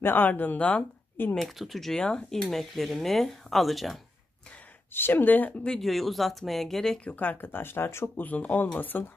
ve ardından ilmek tutucuya ilmeklerimi alacağım. Şimdi videoyu uzatmaya gerek yok arkadaşlar. Çok uzun olmasın.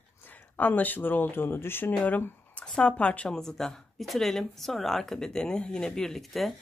Anlaşılır olduğunu düşünüyorum. Sağ parçamızı da bitirelim. Sonra arka bedeni yine birlikte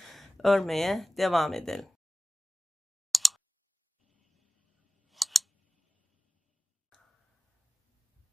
örmeye devam edelim.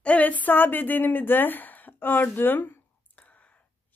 Evet sağ bedenimi de ördüm.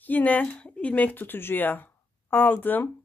Yine ilmek tutucuya aldım.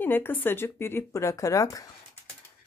Yine kısacık bir ip bırakarak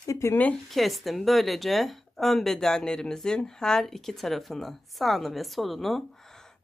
ipimi kestim. Böylece ön bedenlerimizin her iki tarafını sağını ve solunu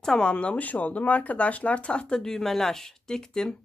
tamamlamış oldum. Arkadaşlar tahta düğmeler diktim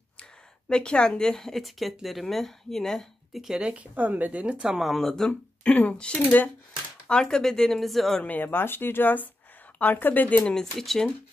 ve kendi etiketlerimi yine dikerek ön bedeni tamamladım. Şimdi arka bedenimizi örmeye başlayacağız. Arka bedenimiz için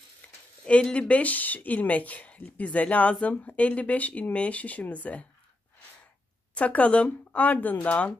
55 ilmek bize lazım. 55 ilmeği şişimize takalım. Ardından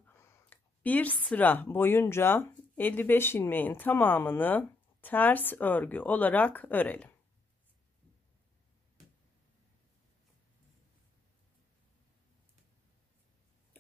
bir sıra boyunca 55 ilmeğin tamamını ters örgü olarak örelim.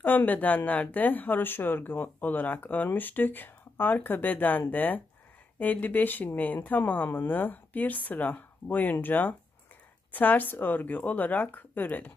Ön bedenlerde haroşa örgü olarak örmüştük. Arka bedende 55 ilmeğin tamamını bir sıra boyunca ters örgü olarak örelim.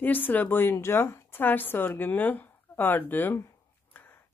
Bir sıra boyunca ters örgümü ördüm.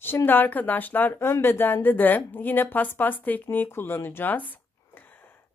Şimdi arkadaşlar ön bedende de yine paspas tekniği kullanacağız.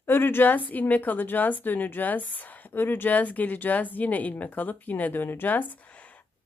Öreceğiz, ilmek alacağız, döneceğiz. Öreceğiz, geleceğiz, yine ilmek alıp yine döneceğiz.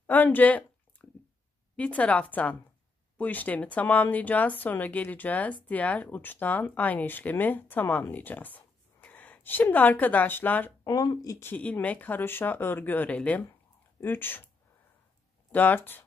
Önce bir taraftan bu işlemi tamamlayacağız. Sonra geleceğiz. Diğer uçtan aynı işlemi tamamlayacağız. Şimdi arkadaşlar 12 ilmek haroşa örgü örelim. 3 4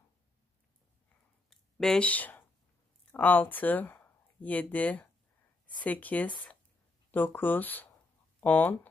5 6 7 8 9 10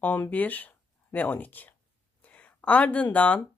11 ve 12 ardından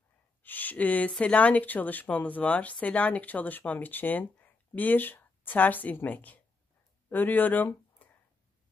e, Selanik çalışmamız var Selanik çalışmam için bir ters ilmek örüyorum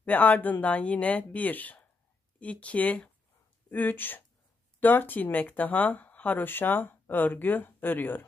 ve ardından yine 1 2 3 4 ilmek daha haroşa örgü örüyorum.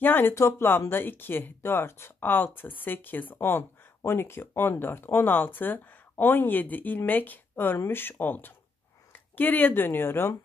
Yani toplamda 2, 4, 6, 8, 10, 12, 14, 16, 17 ilmek örmüş oldum. Geriye dönüyorum.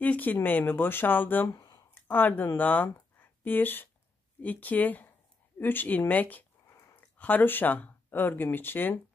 İlk ilmeğimi boşaldım. Ardından 1, 2, 3 ilmek haroşa örgüm için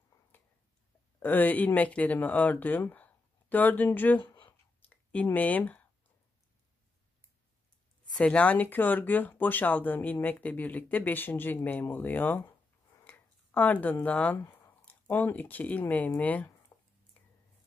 e, ilmeklerimi ördüm. Dördüncü ilmeğim Selanik örgü boşaldığım ilmekle birlikte 5. ilmeğim oluyor. Ardından 12 ilmeğimi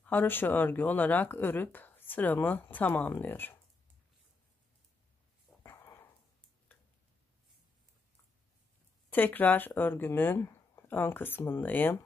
haroşa örgü olarak örüp sıramı tamamlıyorum. Tekrar örgümün ön kısmındayım.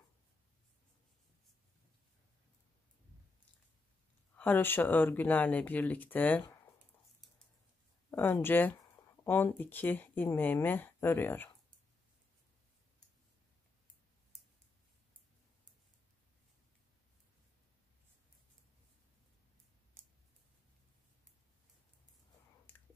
haroşa örgülerle birlikte önce 12 ilmeğimi örüyorum.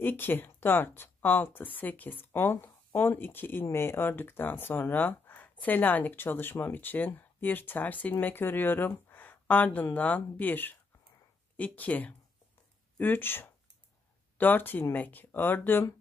İki, dört, altı, sekiz, on, on iki ilmeği ördükten sonra Selanik çalışmam için bir ters ilmek örüyorum. Ardından bir 2 3 4 ilmek ördüm.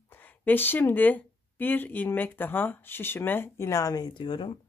Ve şimdi bir ilmek daha şişime ilave ediyorum.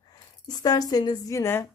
İsterseniz yine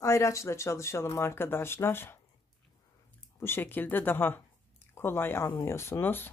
ayraçla çalışalım arkadaşlar. Bu şekilde daha kolay anlıyorsunuz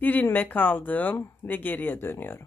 Bir ilmek aldım ve geriye dönüyorum.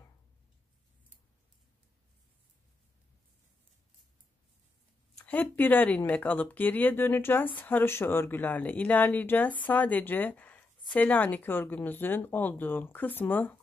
Hep birer ilmek alıp geriye döneceğiz. Haroşa örgülerle ilerleyeceğiz. Sadece Selanik örgümüzün olduğu kısmı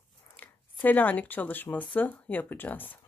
Selanik çalışması yapacağız.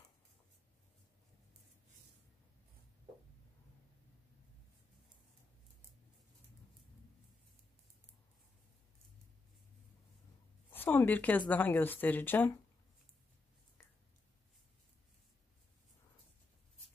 Son bir kez daha göstereceğim.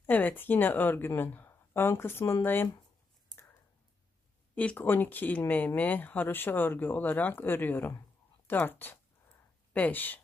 Evet yine örgümün ön kısmındayım. İlk 12 ilmeğimi haroşa örgü olarak örüyorum. 4 5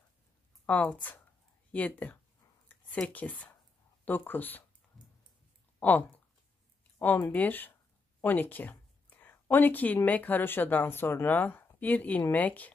6 7 8 9 10 11 12 12 ilmek haroşadan sonra bir ilmek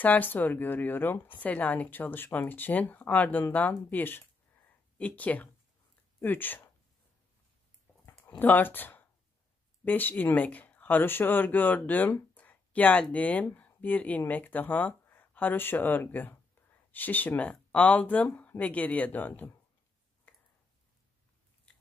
ters örgü örüyorum. Selanik çalışmam için. Ardından 1 2 3 4 5 ilmek haroşa örgü ördüm. Geldim bir ilmek daha haroşa örgü şişime aldım ve geriye döndüm.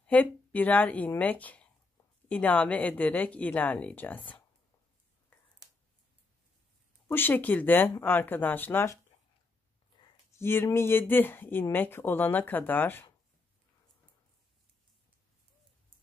Hep birer ilmek ilave ederek ilerleyeceğiz bu şekilde arkadaşlar 27 ilmek olana kadar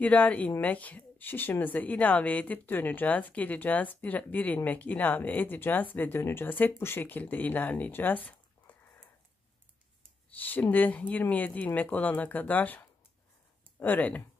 birer ilmek şişimize ilave edip döneceğiz. Geleceğiz. Bir, bir ilmek ilave edeceğiz ve döneceğiz. Hep bu şekilde ilerleyeceğiz. Şimdi 27 ilmek olana kadar örelim.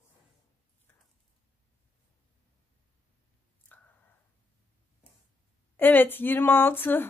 Evet 26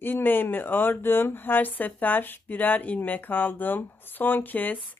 ilmeğimi ördüm. Her sefer birer ilmek aldım. Son kez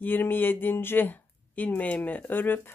27. ilmeğimi örüp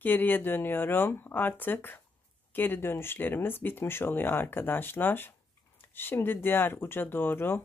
geriye dönüyorum. Artık geri dönüşlerimiz bitmiş oluyor arkadaşlar. Şimdi diğer uca doğru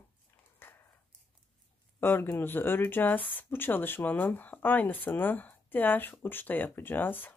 örgümüzü öreceğiz. Bu çalışmanın aynısını diğer uçta yapacağız.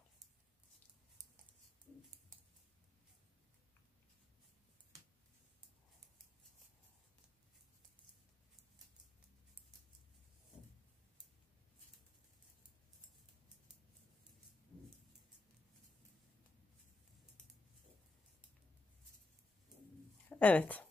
Evet.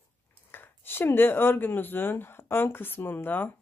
Şimdi örgümüzün ön kısmında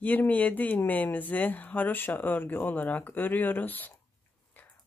27 ilmeğimizi haroşa örgü olarak örüyoruz.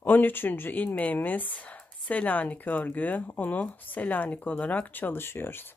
13. ilmeğimiz Selanik örgü. Onu Selanik olarak çalışıyoruz.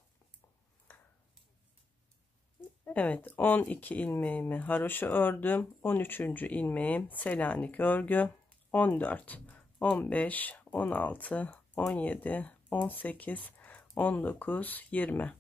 Evet 12 ilmeğimi haroşa ördüm. 13. ilmeğim Selanik örgü. 14, 15, 16, 17, 18, 19, 20,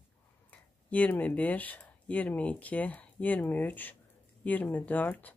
21, 22, 23, 24,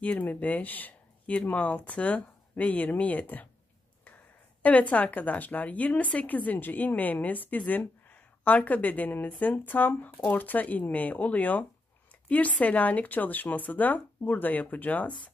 25, 26 ve 27. Evet arkadaşlar 28. ilmeğimiz bizim arka bedenimizin tam orta ilmeği oluyor. Bir selanik çalışması da burada yapacağız.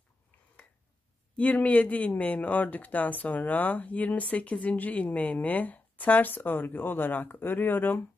27 ilmeğimi ördükten sonra 28. ilmeğimi ters örgü olarak örüyorum.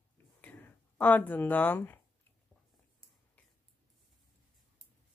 Ardından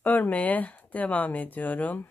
örmeye devam ediyorum.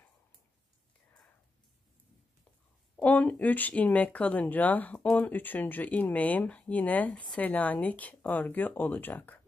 13 ilmek kalınca 13. ilmeğim yine Selanik örgü olacak.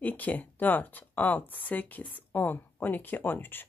2 4 6 8 10 12 13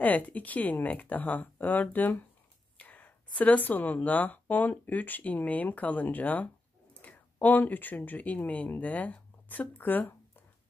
Evet 2 ilmek daha ördüm. Sıra sonunda 13 ilmeğim kalınca 13. ilmeğimde tıpkı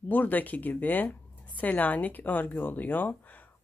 buradaki gibi Selanik örgü oluyor.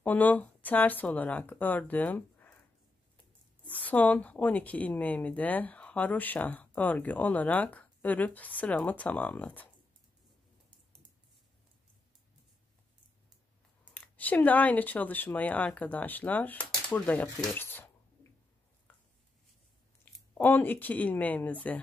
Onu ters olarak ördüm. Son 12 ilmeğimi de haroşa örgü olarak örüp sıramı tamamladım. Şimdi aynı çalışmayı arkadaşlar burada yapıyoruz. 12 ilmeğimizi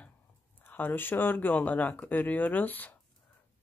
haroşa örgü olarak örüyoruz.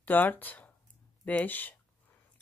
4 5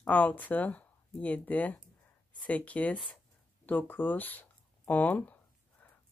6 7 8 9 10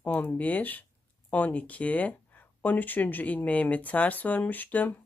11 12 13. ilmeğimi ters örmüştüm.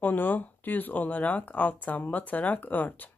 Onu düz olarak alttan batarak ördüm.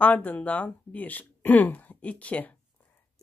Ardından 1 2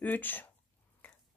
3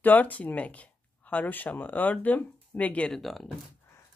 4 ilmek haroşamı ördüm ve geri döndüm.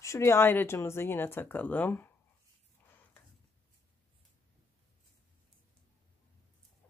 Şuraya ayracımızı yine takalım.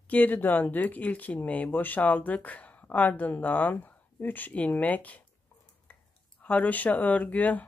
Geri döndük. İlk ilmeği boşaldık. Ardından 3 ilmek haroşa örgü,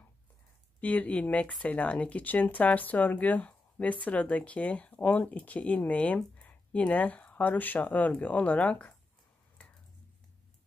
1 ilmek selanik için ters örgü ve sıradaki 12 ilmeğim yine haroşa örgü olarak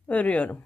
örüyorum.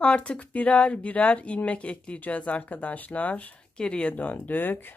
Artık birer birer ilmek ekleyeceğiz arkadaşlar. Geriye döndük.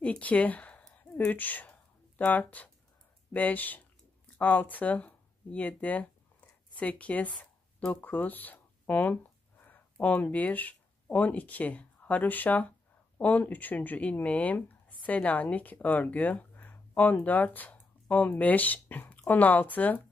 2 3 4 5 6 7 8 9 10 11 12 haroşa 13. ilmeğim selanik örgü 14 15 16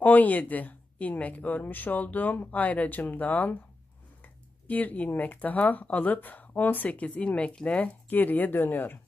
17 ilmek örmüş olduğum ayracımdan bir ilmek daha alıp 18 ilmekle geriye dönüyorum.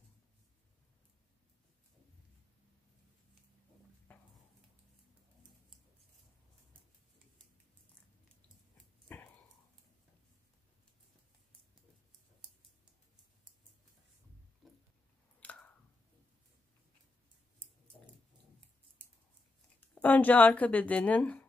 Önce arka bedenin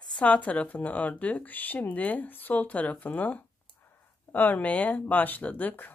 sağ tarafını ördük. Şimdi sol tarafını örmeye başladık.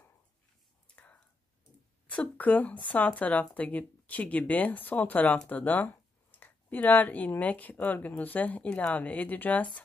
Tıpkı sağ taraftaki gibi sol tarafta da birer ilmek örgümüze ilave edeceğiz.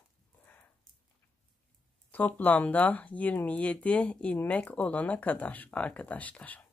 Toplamda 27 ilmek olana kadar arkadaşlar.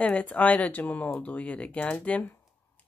Evet ayracımın olduğu yere geldim.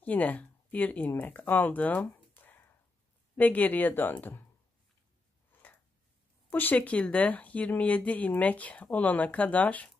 Yine bir ilmek aldım ve geriye döndüm. Bu şekilde 27 ilmek olana kadar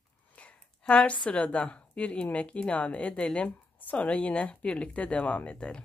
her sırada bir ilmek ilave edelim. Sonra yine birlikte devam edelim.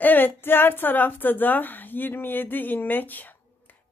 Evet diğer tarafta da 27 ilmek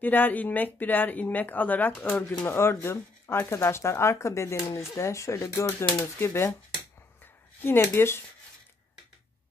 birer ilmek birer ilmek alarak örgümü ördüm. Arkadaşlar arka bedenimizde şöyle gördüğünüz gibi yine bir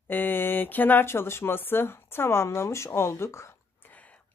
e, kenar çalışması tamamlamış olduk.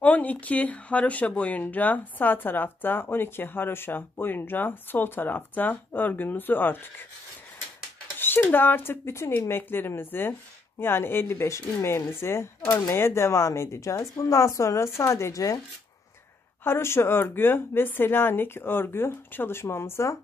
12 haroşa boyunca sağ tarafta 12 haroşa boyunca sol tarafta örgümüzü ördük. Şimdi artık bütün ilmeklerimizi yani 55 ilmeğimizi örmeye devam edeceğiz. Bundan sonra sadece haroşa örgü ve selanik örgü çalışmamıza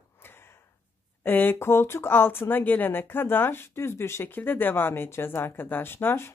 e, koltuk altına gelene kadar düz bir şekilde devam edeceğiz arkadaşlar.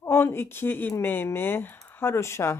12 ilmeğimi haroşa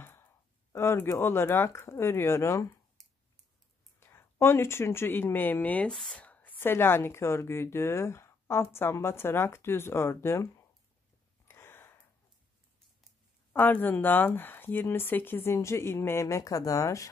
örgü olarak örüyorum. 13. ilmeğimiz selanik örgüydü. Alttan batarak düz ördüm. Ardından 28. ilmeğime kadar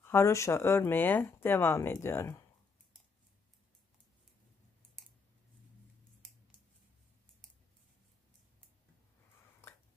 haroşa örmeye devam ediyorum.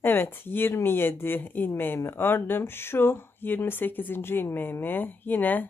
Evet 27 ilmeğimi ördüm. Şu 28. ilmeğimi yine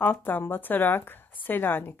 alttan batarak selanik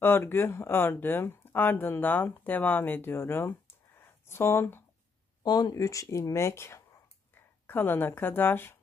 örgü ördüm. Ardından devam ediyorum. Son 13 ilmek kalana kadar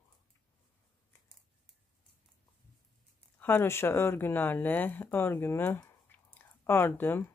haroşa örgülerle örgümü ördüm.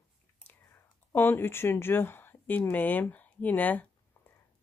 13. ilmeğim yine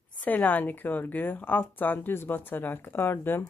Selanik örgü alttan düz batarak ördüm.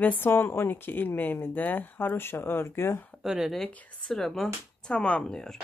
Ve son 12 ilmeğimi de haroşa örgü örerek sıramı tamamlıyorum.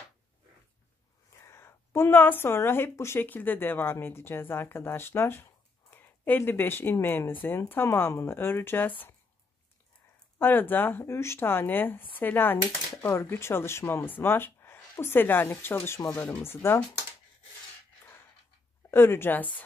Bundan sonra hep bu şekilde devam edeceğiz arkadaşlar. 55 ilmeğimizin tamamını öreceğiz. Arada 3 tane Selanik örgü çalışmamız var. Bu Selanik çalışmalarımızı da öreceğiz.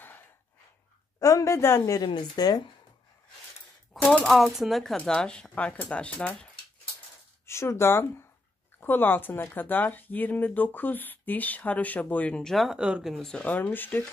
Ön bedenlerimizde kol altına kadar arkadaşlar şuradan kol altına kadar 29 diş haroşa boyunca örgümüzü örmüştük.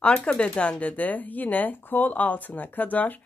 Arka bedende de yine kol altına kadar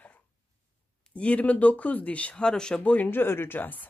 29 diş haroşa boyunca öreceğiz.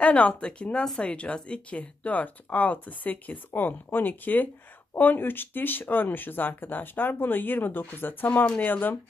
En alttakinden sayacağız. 2, 4, 6, 8, 10, 12, 13 diş örmüşüz arkadaşlar. Bunu 29'a tamamlayalım.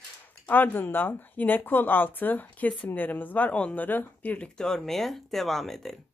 Ardından yine kol altı kesimlerimiz var. Onları birlikte örmeye devam edelim.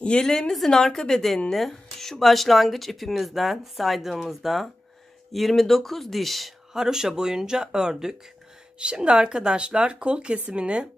Yeleğimizin arka bedenini şu başlangıç ipimizden saydığımızda 29 diş haroşa boyunca ördük. Şimdi arkadaşlar kol kesimini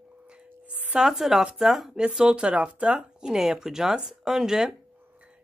sağ tarafta ve sol tarafta yine yapacağız. Önce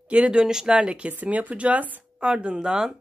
geri dönüşlerle kesim yapacağız. Ardından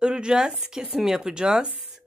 öreceğiz, kesim yapacağız.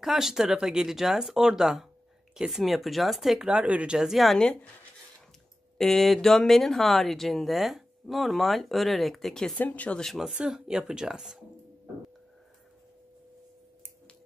Karşı tarafa geleceğiz. Orada kesim yapacağız. Tekrar öreceğiz. Yani e, dönmenin haricinde normal örerek de kesim çalışması yapacağız.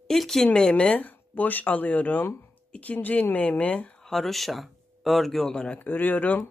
İlk ilmeğimi boş alıyorum. İkinci ilmeğimi haroşa örgü olarak örüyorum.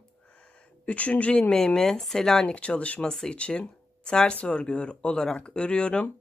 Üçüncü ilmeğimi Selanik çalışması için ters örgü olarak örüyorum.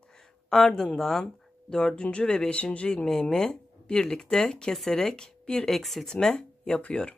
Ardından dördüncü ve beşinci ilmeğimi birlikte keserek bir eksiltme yapıyorum.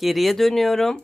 Geriye dönüyorum.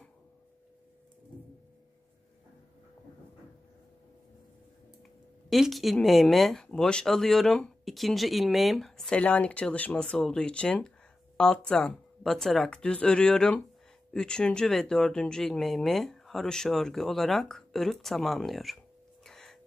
İlk ilmeğimi boş alıyorum. İkinci ilmeğim Selanik çalışması olduğu için alttan batarak düz örüyorum. Üçüncü ve dördüncü ilmeğimi haroşa örgü olarak örüp tamamlıyorum.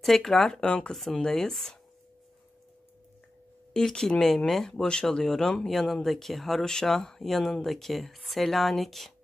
Tekrar ön kısımdayız. İlk ilmeğimi boşalıyorum. Yanındaki haroşa, yanındaki selanik,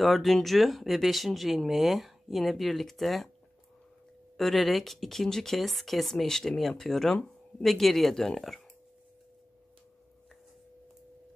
dördüncü ve beşinci ilmeği yine birlikte örerek ikinci kez kesme işlemi yapıyorum ve geriye dönüyorum.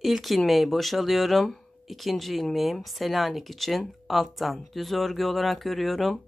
İlk ilmeği boşalıyorum. İkinci ilmeğim Selanik için alttan düz örgü olarak örüyorum.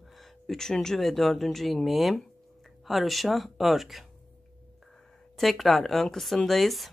Üçüncü ve dördüncü ilmeğim haroşa örgü. Tekrar ön kısımdayız.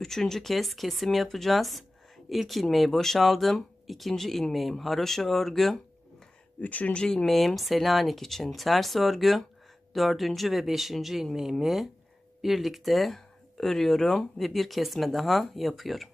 Üçüncü kez kesim yapacağız. İlk ilmeği boşaldım. İkinci ilmeğim haroşa örgü. Üçüncü ilmeğim Selanik için ters örgü. Dördüncü ve beşinci ilmeğimi birlikte örüyorum ve bir kesme daha yapıyorum.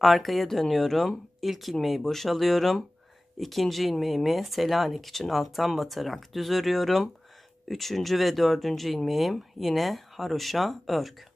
Arkaya dönüyorum. İlk ilmeği boşalıyorum. İkinci ilmeğimi Selanik için alttan batarak düz örüyorum. Üçüncü ve dördüncü ilmeğim yine haroşa örgü.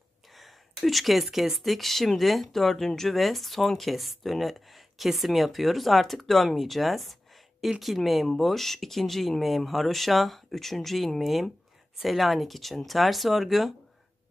Üç kez kestik. Şimdi dördüncü ve son kez döne, kesim yapıyoruz. Artık dönmeyeceğiz. İlk ilmeğim boş. ikinci ilmeğim haroşa. Üçüncü ilmeğim Selanik için ters örgü.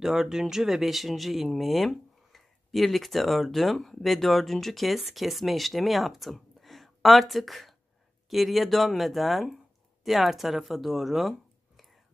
Dördüncü ve beşinci ilmeğim birlikte ördüm ve dördüncü kez kesme işlemi yaptım. Artık geriye dönmeden diğer tarafa doğru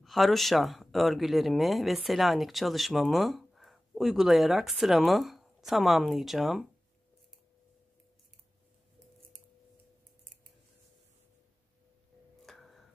haroşa örgülerimi ve selanik çalışmamı uygulayarak sıramı tamamlayacağım.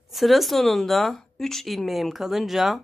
Sıra sonunda 3 ilmeğim kalınca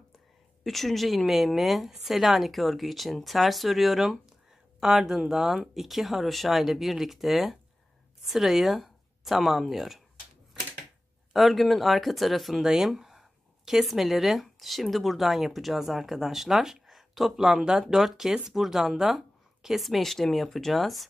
3. ilmeğimi Selanik örgü için ters örüyorum. Ardından 2 haroşa ile birlikte sırayı tamamlıyorum. Örgümün arka tarafındayım. Kesmeleri şimdi buradan yapacağız arkadaşlar. Toplamda 4 kez buradan da kesme işlemi yapacağız.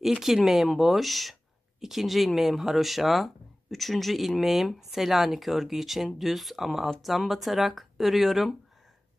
İlk ilmeğim boş, ikinci ilmeğim haroşa, üçüncü ilmeğim Selanik örgü için düz ama alttan batarak örüyorum.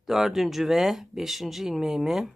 Dördüncü ve beşinci ilmeğimi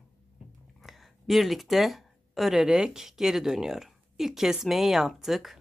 birlikte örerek geri dönüyorum. İlk kesmeyi yaptık.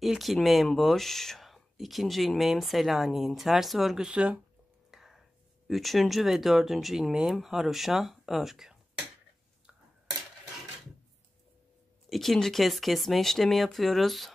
İlk ilmeğim boş. ikinci ilmeğim Selanik'in ters örgüsü. Üçüncü ve dördüncü ilmeğim haroşa örgü. İkinci kez kesme işlemi yapıyoruz.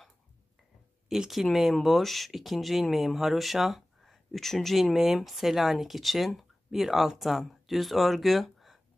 İlk ilmeğim boş, ikinci ilmeğim haroşa, üçüncü ilmeğim Selanik için bir alttan düz örgü,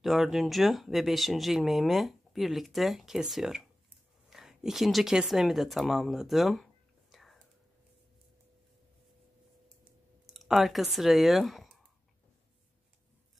dördüncü ve beşinci ilmeğimi birlikte kesiyorum. İkinci kesmemi de tamamladım. arka sırayı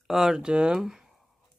ördüm.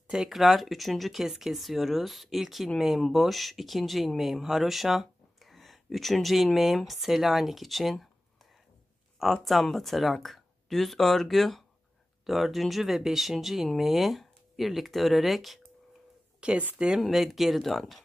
Tekrar üçüncü kez kesiyoruz. İlk ilmeğim boş, ikinci ilmeğim haroşa. Üçüncü ilmeğim selanik için alttan batarak düz örgü. Dördüncü ve beşinci ilmeği birlikte örerek kestim ve geri döndüm.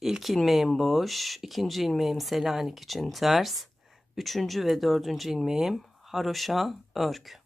İlk ilmeğim boş, ikinci ilmeğim selanik için ters, üçüncü ve dördüncü ilmeğim haroşa örgü.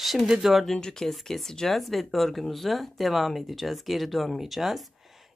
Şimdi dördüncü kez keseceğiz ve örgümüzü devam edeceğiz. Geri dönmeyeceğiz.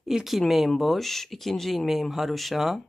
İlk ilmeğim boş, ikinci ilmeğim haroşa,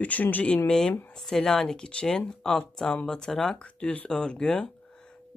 üçüncü ilmeğim selanik için alttan batarak düz örgü,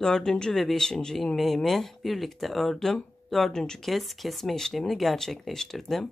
dördüncü ve beşinci ilmeğimi birlikte ördüm dördüncü kez kesme işlemini gerçekleştirdim.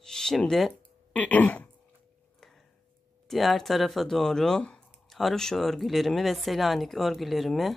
Şimdi diğer tarafa doğru haroşa örgülerimi ve selanik örgülerimi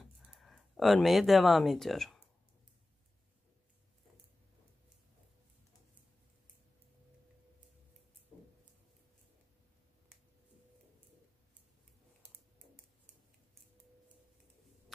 örmeye devam ediyorum.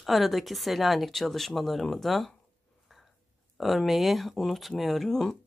Aradaki selanik çalışmalarımı da örmeyi unutmuyorum.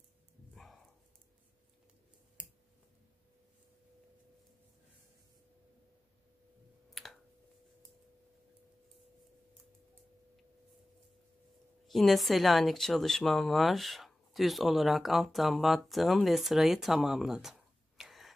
Yine Selanik çalışmam var. Düz olarak alttan battım ve sırayı tamamladım.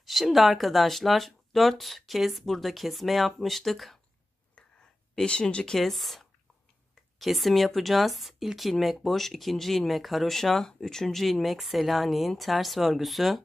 Şimdi arkadaşlar 4 kez burada kesme yapmıştık. 5. kez Kesim yapacağız. İlk ilmek boş, ikinci ilmek haroşa, üçüncü ilmek selaniğin ters örgüsü,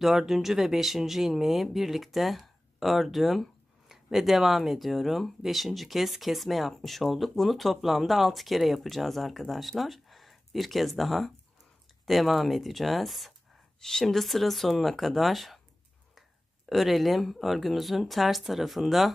dördüncü ve beşinci ilmeği birlikte ördüm ve devam ediyorum. Beşinci kez kesme yapmış olduk. Bunu toplamda altı kere yapacağız arkadaşlar. Bir kez daha devam edeceğiz. Şimdi sıra sonuna kadar örelim. Örgümüzün ters tarafında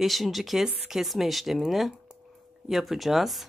beşinci kez kesme işlemini yapacağız.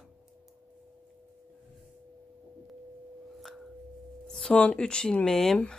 Son 3 ilmeğim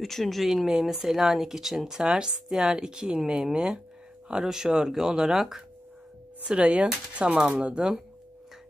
3. ilmeğimi Selanik için ters, diğer 2 ilmeğimi haroşa örgü olarak sırayı tamamladım.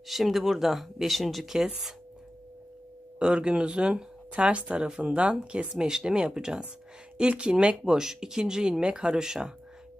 Şimdi burada 5. kez örgümüzün ters tarafından kesme işlemi yapacağız. İlk ilmek boş, ikinci ilmek haroşa,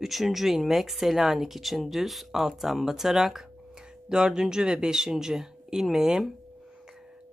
üçüncü ilmek Selanik için düz alttan batarak dördüncü ve beşinci ilmeğim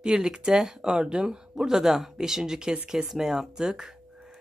birlikte ördüm. Burada da beşinci kez kesme yaptık.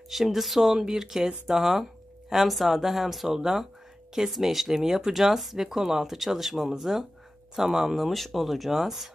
Şimdi son bir kez daha hem sağda hem solda kesme işlemi yapacağız ve kol altı çalışmamızı tamamlamış olacağız.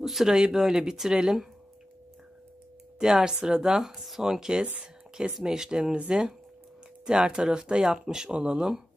Bu sırayı böyle bitirelim. Diğer sırada son kez kesme işlemimizi diğer tarafta yapmış olalım.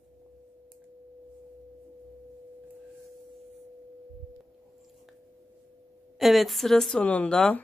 Evet sıra sonunda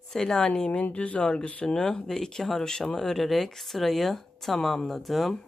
Selanik'imin düz örgüsünü ve iki haroşamı örerek sırayı tamamladım.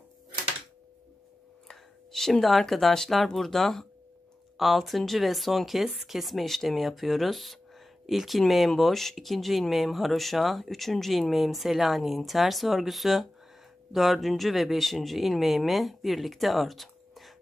Şimdi arkadaşlar burada 6. ve son kez kesme işlemi yapıyoruz. İlk ilmeğim boş, ikinci ilmeğim haroşa, üçüncü ilmeğim Selanik'in ters örgüsü, dördüncü ve beşinci ilmeğimi birlikte ördüm.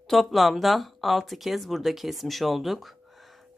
Toplamda 6 kez burada kesmiş olduk.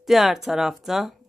Diğer tarafta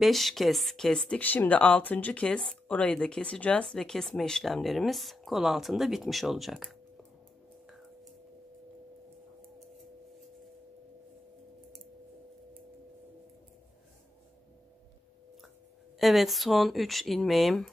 5 kez kestik. Şimdi 6. kez orayı da keseceğiz ve kesme işlemlerimiz kol altında bitmiş olacak. Evet son 3 ilmeğim.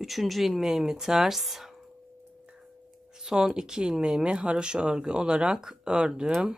3. ilmeğimi ters. Son 2 ilmeğimi haroşa örgü olarak ördüm.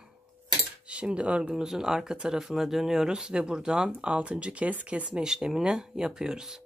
Şimdi örgümüzün arka tarafına dönüyoruz ve buradan 6. kez kesme işlemini yapıyoruz.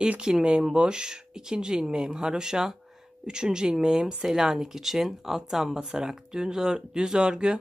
İlk ilmeğim boş, ikinci ilmeğim haroşa, üçüncü ilmeğim selanik için alttan basarak düz, ör düz örgü,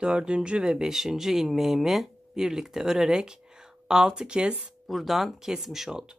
dördüncü ve beşinci ilmeğimi birlikte örerek 6 kez buradan kesmiş oldum.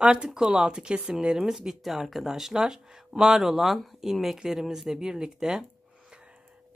Artık kol altı kesimlerimiz bitti arkadaşlar. Var olan ilmeklerimizle birlikte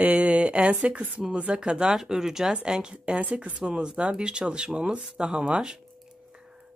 e, ense kısmımıza kadar öreceğiz. En, ense kısmımızda bir çalışmamız daha var.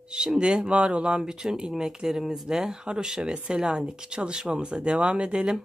Şimdi var olan bütün ilmeklerimizle haroşa ve selanik çalışmamıza devam edelim.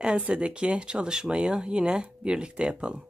Ensedeki çalışmayı yine birlikte yapalım.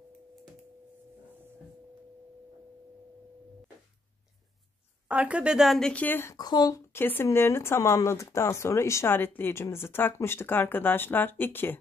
Arka bedendeki kol kesimlerini tamamladıktan sonra işaretleyicimizi takmıştık arkadaşlar. 2,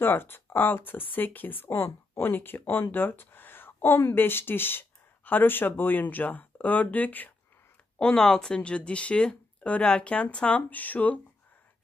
4, 6, 8, 10, 12, 14, 15 diş haroşa boyunca ördük. 16. dişi örerken tam şu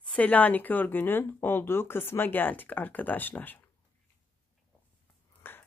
Selanik örgünün olduğu kısma geldik arkadaşlar.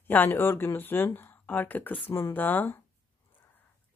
Yani örgümüzün arka kısmında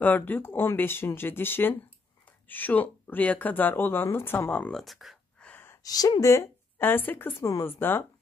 ördük 15. dişin şuraya kadar olanını tamamladık. Şimdi ense kısmımızda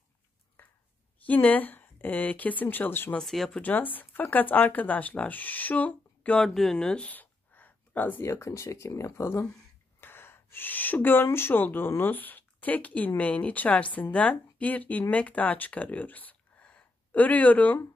yine e, kesim çalışması yapacağız. Fakat arkadaşlar şu gördüğünüz biraz yakın çekim yapalım. Şu görmüş olduğunuz tek ilmeğin içerisinden bir ilmek daha çıkarıyoruz. Örüyorum.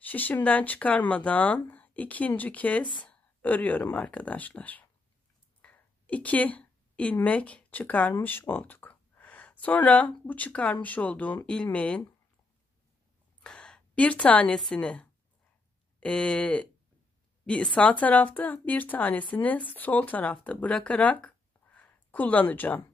Şişimden çıkarmadan ikinci kez örüyorum arkadaşlar. İki ilmek çıkarmış olduk. Sonra bu çıkarmış olduğum ilmeğin bir tanesini e, bir sağ tarafta bir tanesini sol tarafta bırakarak kullanacağım.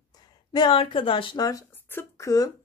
Ve arkadaşlar tıpkı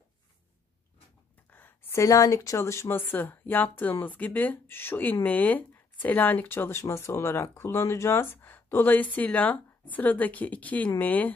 Selanik çalışması yaptığımız gibi şu ilmeği Selanik çalışması olarak kullanacağız. Dolayısıyla sıradaki iki ilmeği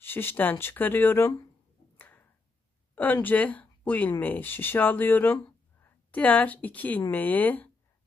şişten çıkarıyorum. Önce bu ilmeği şişe alıyorum. Diğer iki ilmeği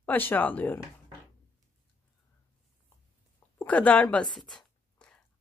başa alıyorum. Bu kadar basit.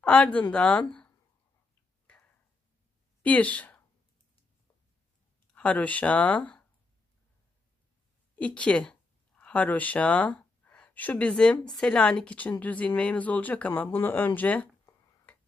Ardından bir haroşa, iki haroşa. Şu bizim Selanik için düz ilmeğimiz olacak ama bunu önce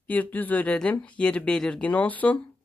bir düz örelim. Yeri belirgin olsun.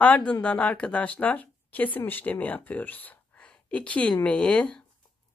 Ardından arkadaşlar kesim işlemi yapıyoruz. İki ilmeği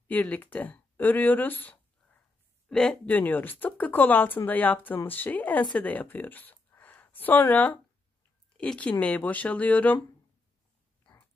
birlikte örüyoruz ve dönüyoruz. Tıpkı kol altında yaptığımız şeyi ensede yapıyoruz. Sonra ilk ilmeği boşalıyorum.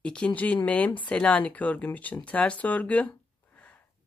İkinci ilmeğim Selanik örgüm için ters örgü.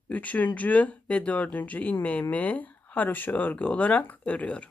Üçüncü ve dördüncü ilmeğimi haroşa örgü olarak örüyorum.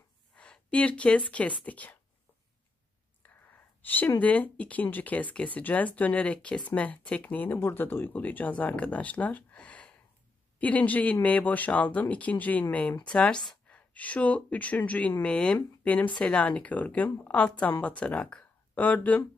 Bir kez kestik. Şimdi ikinci kez keseceğiz. Dönerek kesme tekniğini burada da uygulayacağız arkadaşlar. Birinci ilmeği boşaldım. ikinci ilmeğim ters. Şu üçüncü ilmeğim benim Selanik örgüm. Alttan batarak ördüm.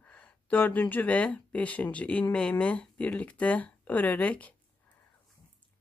Dördüncü ve beşinci ilmeğimi birlikte örerek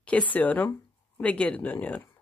kesiyorum ve geri dönüyorum.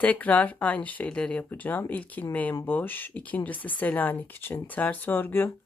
Tekrar aynı şeyleri yapacağım. İlk ilmeğim boş. ikincisi Selanik için ters örgü.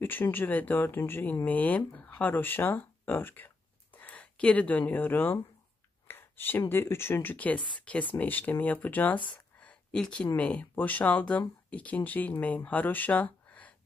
Üçüncü ve dördüncü ilmeğim haroşa örgü. Geri dönüyorum. Şimdi üçüncü kez kesme işlemi yapacağız. İlk ilmeği boşaldım. ikinci ilmeğim haroşa.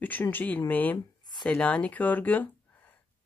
Üçüncü ilmeğim Selanik örgü.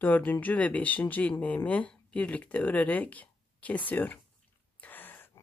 Dördüncü ve beşinci ilmeğimi birlikte örerek kesiyorum.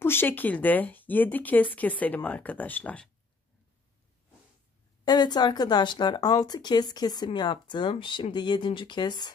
Bu şekilde 7 kez keselim arkadaşlar. Evet arkadaşlar 6 kez kesim yaptım. Şimdi 7. kez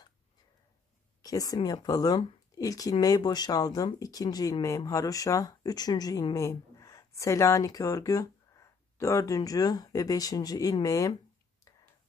kesim yapalım. İlk ilmeği boşaldım. ikinci ilmeğim haroşa. Üçüncü ilmeğim selanik örgü. Dördüncü ve beşinci ilmeğim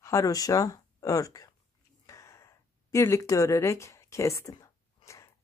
haroşa örgü. Birlikte örerek kestim.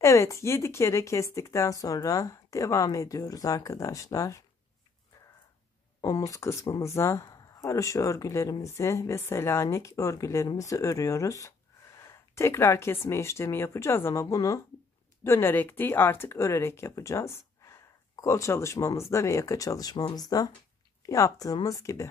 Evet 7 kere kestikten sonra devam ediyoruz arkadaşlar. Omuz kısmımıza haroşa örgülerimizi ve selanik örgülerimizi örüyoruz. Tekrar kesme işlemi yapacağız ama bunu dönerek değil artık örerek yapacağız. Kol çalışmamızda ve yaka çalışmamızda yaptığımız gibi.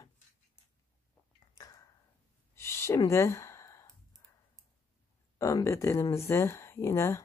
Şimdi ön bedenimizi yine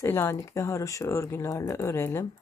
Selanik ve haroşa örgülerle örelim.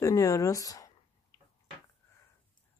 Dönüyoruz.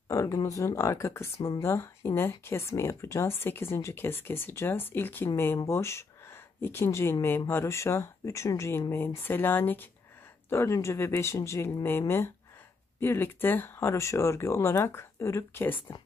örgümüzün arka kısmında yine kesme yapacağız. 8. kez keseceğiz. İlk ilmeğim boş. ikinci ilmeğim haroşa. Üçüncü ilmeğim selanik. Dördüncü ve beşinci ilmeğimi birlikte haroşa örgü olarak örüp kestim.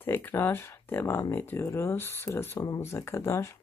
Tekrar devam ediyoruz sıra sonumuza kadar.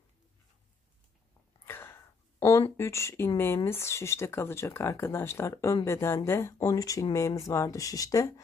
13 ilmeğimiz şişte kalacak arkadaşlar. Ön bedende 13 ilmeğimiz vardı şişte.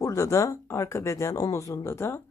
Burada da arka beden omuzunda da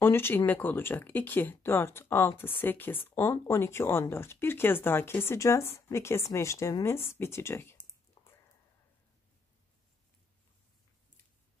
13 ilmek olacak. 2, 4, 6, 8, 10, 12, 14. Bir kez daha keseceğiz ve kesme işlemimiz bitecek.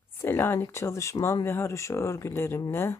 Selanik çalışmam ve haroşa örgülerimle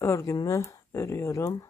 örgümü örüyorum.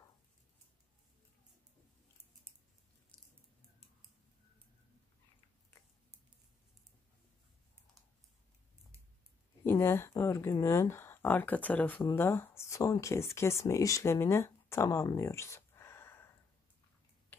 Yine örgümün arka tarafında son kez kesme işlemini tamamlıyoruz.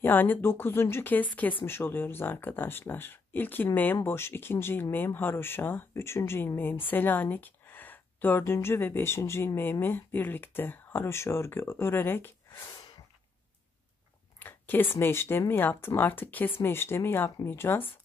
Yani dokuzuncu kez kesmiş oluyoruz arkadaşlar. İlk ilmeğim boş, ikinci ilmeğim haroşa, üçüncü ilmeğim selanik, dördüncü ve beşinci ilmeğimi birlikte haroşa örgü örerek kesme işlemi yaptım. Artık kesme işlemi yapmayacağız.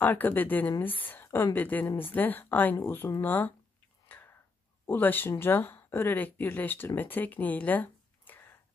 Arka bedenimiz ön bedenimizle aynı uzunluğa ulaşınca örerek birleştirme tekniğiyle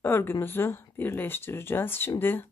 örgümüzü birleştireceğiz. Şimdi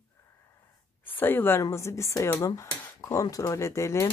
sayılarımızı bir sayalım. Kontrol edelim.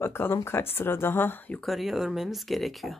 Bakalım kaç sıra daha yukarıya örmemiz gerekiyor.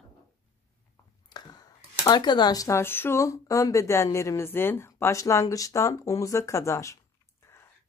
Arkadaşlar şu ön bedenlerimizin başlangıçtan omuza kadar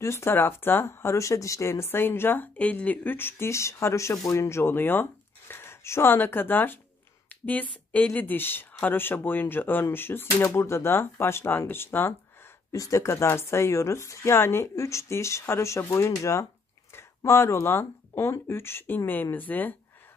düz tarafta haroşa dişlerini sayınca 53 diş haroşa boyunca oluyor. Şu ana kadar biz 50 diş haroşa boyunca örmüşüz. Yine burada da başlangıçtan üste kadar sayıyoruz. Yani 3 diş haroşa boyunca var olan 13 ilmeğimizi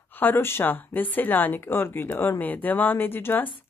haroşa ve selanik örgüyle örmeye devam edeceğiz.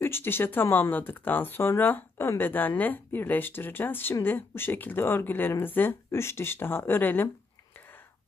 3 dişe tamamladıktan sonra ön bedenle birleştireceğiz. Şimdi bu şekilde örgülerimizi 3 diş daha örelim.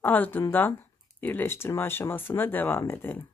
Ardından birleştirme aşamasına devam edelim.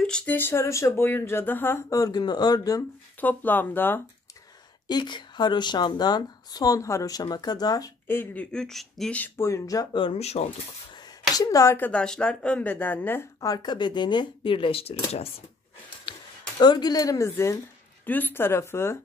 3 diş haroşa boyunca daha örgümü ördüm. Toplamda ilk haroşamdan son haroşama kadar 53 diş boyunca örmüş olduk. Şimdi arkadaşlar ön bedenle arka bedeni birleştireceğiz. Örgülerimizin düz tarafı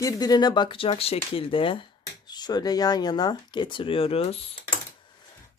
birbirine bakacak şekilde şöyle yan yana getiriyoruz.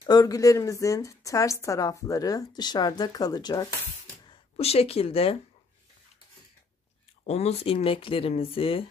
Örgülerimizin ters tarafları dışarıda kalacak. Bu şekilde omuz ilmeklerimizi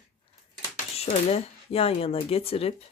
şöyle yan yana getirip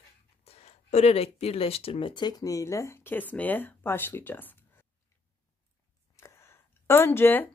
örerek birleştirme tekniğiyle kesmeye başlayacağız. Önce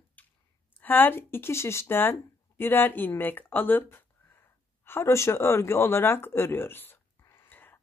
her iki şişten birer ilmek alıp haroşa örgü olarak örüyoruz.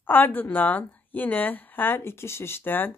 Ardından yine her iki şişten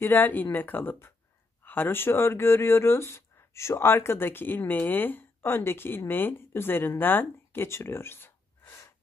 birer ilmek alıp haroşa örgü örüyoruz şu arkadaki ilmeği öndeki ilmeğin üzerinden geçiriyoruz.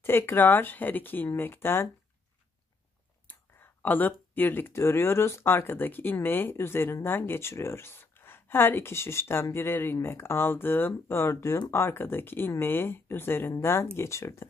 Tekrar her iki ilmekten alıp birlikte örüyoruz. Arkadaki ilmeği üzerinden geçiriyoruz. Her iki şişten birer ilmek aldım, ördüm. Arkadaki ilmeği üzerinden geçirdim.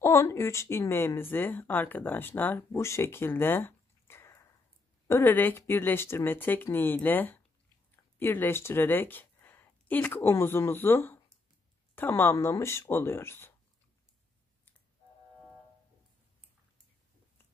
13 ilmeğimizi arkadaşlar bu şekilde örerek birleştirme tekniğiyle birleştirerek ilk omuzumuzu tamamlamış oluyoruz.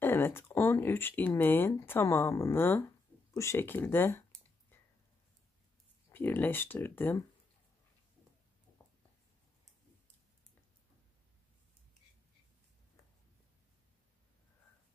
Evet 13 ilmeğin tamamını bu şekilde birleştirdim.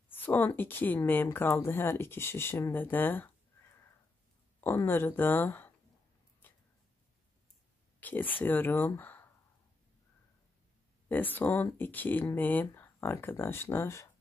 Son iki ilmeğim kaldı her iki şişimde de. Onları da kesiyorum. Ve son iki ilmeğim arkadaşlar.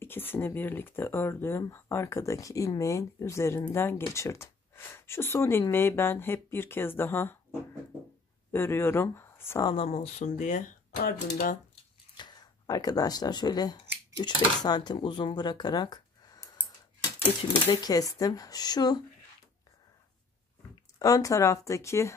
İkisini birlikte ördüm. Arkadaki ilmeğin üzerinden geçirdim. Şu son ilmeği ben hep bir kez daha örüyorum sağlam olsun diye. Ardından arkadaşlar şöyle 3-5 santim uzun bırakarak ipimi de kestim. Şu ön taraftaki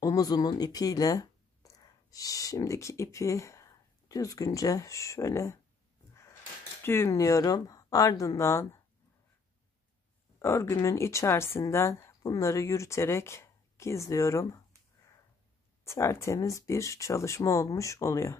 omuzumun ipiyle şimdiki ipi düzgünce şöyle düğümlüyorum. Ardından örgümün içerisinden bunları yürüterek gizliyorum. Tertemiz bir çalışma olmuş oluyor.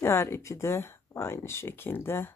Diğer ipi de aynı şekilde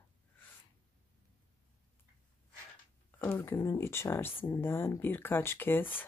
örgümün içerisinden birkaç kez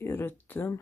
yürüttüm.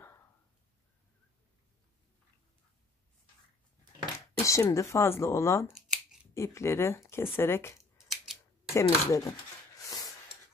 Ve şimdi fazla olan ipleri keserek temizledim.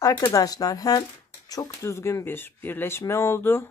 Arkadaşlar hem çok düzgün bir birleşme oldu.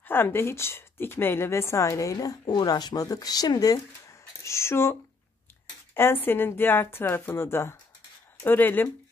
Hem de hiç dikmeyle vesaireyle uğraşmadık. Şimdi şu ensenin diğer tarafını da örelim.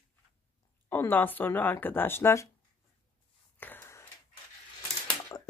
Ondan sonra arkadaşlar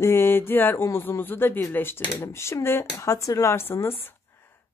e, diğer omuzumuzu da birleştirelim. Şimdi hatırlarsanız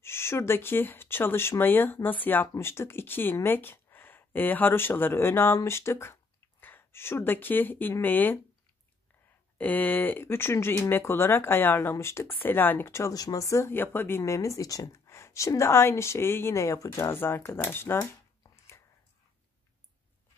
şuradaki çalışmayı nasıl yapmıştık? 2 ilmek e, haroşaları öne almıştık. Şuradaki ilmeği e, üçüncü ilmek olarak ayarlamıştık. Selanik çalışması yapabilmemiz için. Şimdi aynı şeyi yine yapacağız arkadaşlar.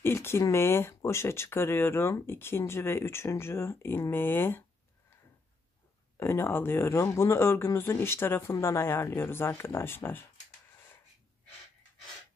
İlk ilmeği boşa çıkarıyorum. İkinci ve üçüncü ilmeği öne alıyorum. Bunu örgümüzün iç tarafından ayarlıyoruz arkadaşlar.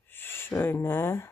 Şöyle.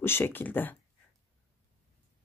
Bu şekilde.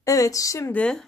Evet şimdi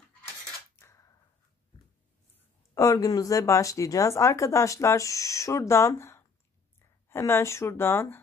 örgümüze başlayacağız. Arkadaşlar şuradan hemen şuradan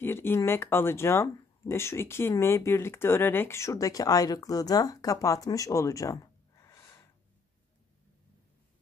bir ilmek alacağım ve şu iki ilmeği birlikte örerek şuradaki ayrıklığı da kapatmış olacağım.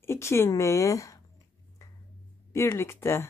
2 ilmeği birlikte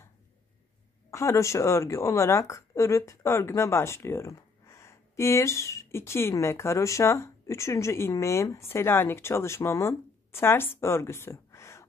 haroşa örgü olarak örüp örgüme başlıyorum. 1 2 ilmek haroşa, 3. ilmeğim Selanik çalışmamın ters örgüsü.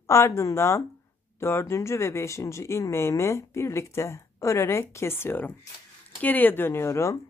Ardından 4. ve 5. ilmeğimi birlikte örerek kesiyorum. Geriye dönüyorum.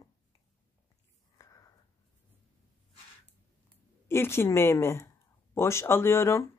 İlk ilmeğimi boş alıyorum.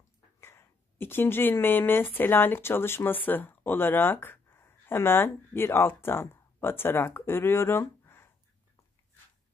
İkinci ilmeğimi Selanik çalışması olarak hemen bir alttan batarak örüyorum.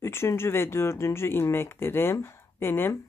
Üçüncü ve dördüncü ilmeklerim benim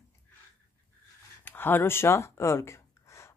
haroşa örgü.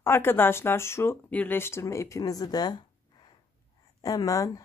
Arkadaşlar şu birleştirme ipimizi de hemen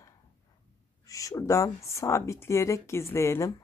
şuradan sabitleyerek gizleyelim.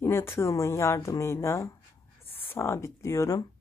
Yine tığımın yardımıyla sabitliyorum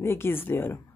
ve gizliyorum.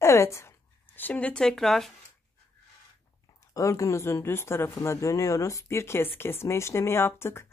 Evet. Şimdi tekrar örgümüzün düz tarafına dönüyoruz. Bir kez kesme işlemi yaptık.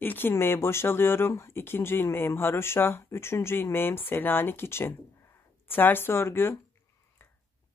İlk ilmeği boşalıyorum. İkinci ilmeğim haroşa. Üçüncü ilmeğim selanik için ters örgü.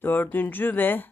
Dördüncü ve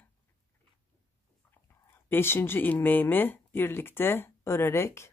beşinci ilmeğimi birlikte örerek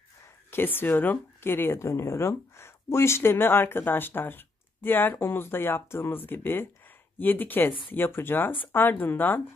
kesiyorum. Geriye dönüyorum. Bu işlemi arkadaşlar diğer omuzda yaptığımız gibi 7 kez yapacağız. Ardından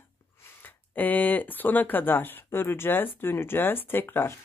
e, sona kadar öreceğiz, döneceğiz. Tekrar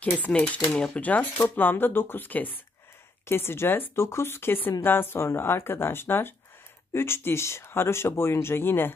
kesme işlemi yapacağız. Toplamda 9 kez keseceğiz. 9 kesimden sonra arkadaşlar 3 diş haroşa boyunca yine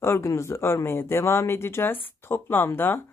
örgümüzü örmeye devam edeceğiz. Toplamda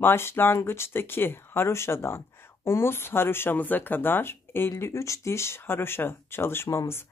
başlangıçtaki haroşadan omuz haroşamıza kadar 53 diş haroşa çalışmamız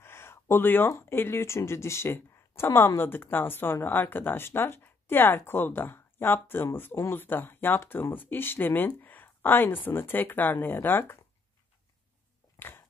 oluyor. 53. dişi tamamladıktan sonra arkadaşlar diğer kolda yaptığımız omuzda yaptığımız işlemin aynısını tekrarlayarak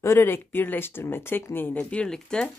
örerek birleştirme tekniğiyle birlikte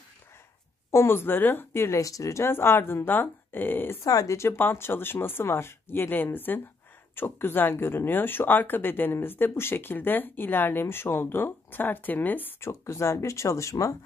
omuzları birleştireceğiz. Ardından e, sadece bant çalışması var yeleğimizin. Çok güzel görünüyor. Şu arka bedenimiz de bu şekilde ilerlemiş oldu. Tertemiz, çok güzel bir çalışma.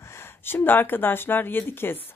Şimdi arkadaşlar 7 kez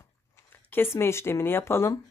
kesme işlemini yapalım.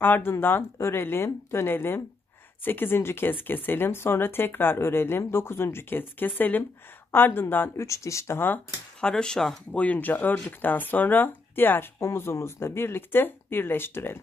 Ardından örelim, dönelim. 8. kez keselim. Sonra tekrar örelim. 9. kez keselim. Ardından 3 diş daha haroşa boyunca ördükten sonra diğer omuzumuzla birlikte birleştirelim.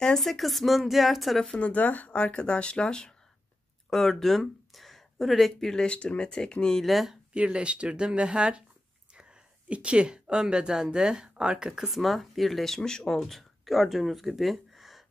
Ense kısmın diğer tarafını da arkadaşlar ördüm. Örerek birleştirme tekniğiyle birleştirdim ve her iki ön bedende arka kısma birleşmiş oldu. Gördüğünüz gibi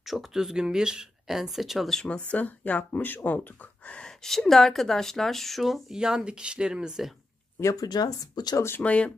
çok düzgün bir ense çalışması yapmış olduk. Şimdi arkadaşlar şu yan dikişlerimizi yapacağız. Bu çalışmayı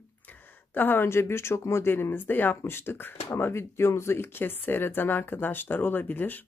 daha önce birçok modelimizde yapmıştık. Ama videomuzu ilk kez seyreden arkadaşlar olabilir.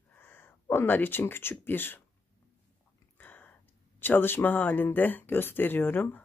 Onlar için küçük bir çalışma halinde gösteriyorum.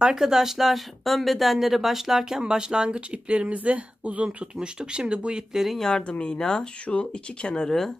Arkadaşlar ön bedenlere başlarken başlangıç iplerimizi uzun tutmuştuk. Şimdi bu iplerin yardımıyla şu iki kenarı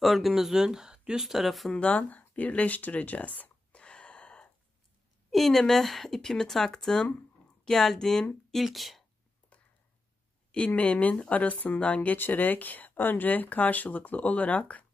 örgümüzün düz tarafından birleştireceğiz. İğneme ipimi taktım. Geldiğim ilk ilmeğimin arasından geçerek önce karşılıklı olarak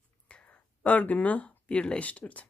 örgümü birleştirdim.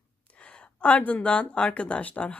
Ardından arkadaşlar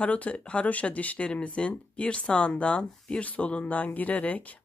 haroşa dişlerimizin bir sağından bir solundan girerek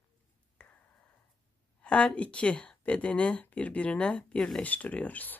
her iki bedeni birbirine birleştiriyoruz.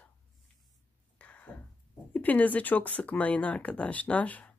İpinizi çok sıkmayın arkadaşlar.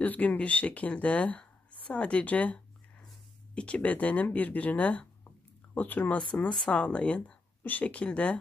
Düzgün bir şekilde sadece iki bedenin birbirine oturmasını sağlayın. Bu şekilde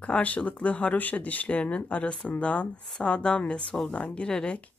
karşılıklı haroşa dişlerinin arasından sağdan ve soldan girerek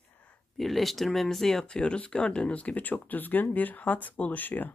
birleştirmemizi yapıyoruz. Gördüğünüz gibi çok düzgün bir hat oluşuyor.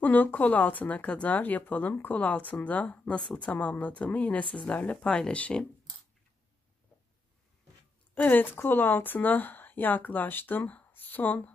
Bunu kol altına kadar yapalım. Kol altında nasıl tamamladığımı yine sizlerle paylaşayım. Evet kol altına yaklaştım. Son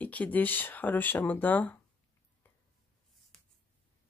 iki diş haroşamı da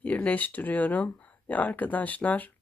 birleştiriyorum. Ve arkadaşlar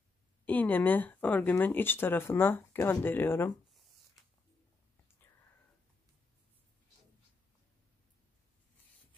iğnemi örgümün iç tarafına gönderiyorum.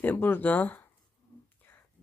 Ve burada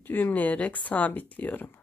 düğümleyerek sabitliyorum.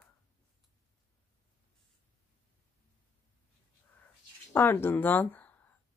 Ardından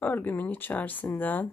örgümün içerisinden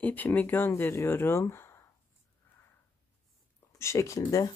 ipimi gönderiyorum. Bu şekilde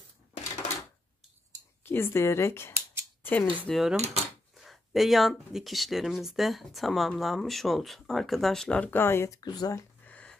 gizleyerek temizliyorum. Ve yan dikişlerimiz de tamamlanmış oldu. Arkadaşlar gayet güzel.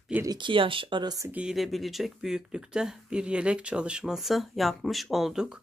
1-2 yaş arası giyilebilecek büyüklükte bir yelek çalışması yapmış olduk.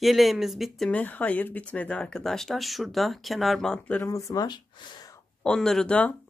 Yeleğimiz bitti mi? Hayır bitmedi arkadaşlar. Şurada kenar bantlarımız var. Onları da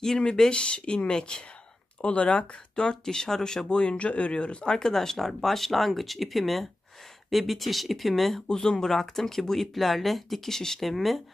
25 ilmek olarak 4 diş haroşa boyunca örüyoruz. Arkadaşlar başlangıç ipimi ve bitiş ipimi uzun bıraktım ki bu iplerle dikiş işlemimi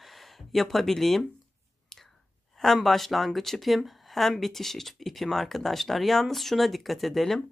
yapabileyim. Hem başlangıç ipim hem bitiş ipim arkadaşlar. Yalnız şuna dikkat edelim.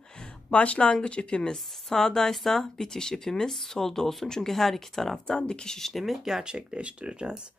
Başlangıç ipimiz sağdaysa bitiş ipimiz solda olsun. Çünkü her iki taraftan dikiş işlemi gerçekleştireceğiz.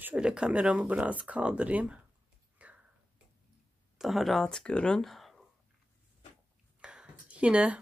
Şöyle kameramı biraz kaldırayım. Daha rahat görün. Yine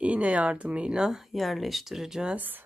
iğne yardımıyla yerleştireceğiz.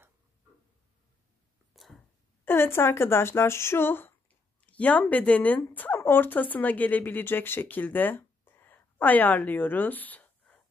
Evet arkadaşlar şu yan bedenin tam ortasına gelebilecek şekilde ayarlıyoruz.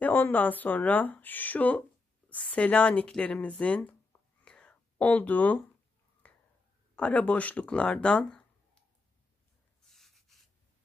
Ve ondan sonra şu selaniklerimizin olduğu ara boşluklardan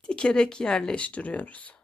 dikerek yerleştiriyoruz.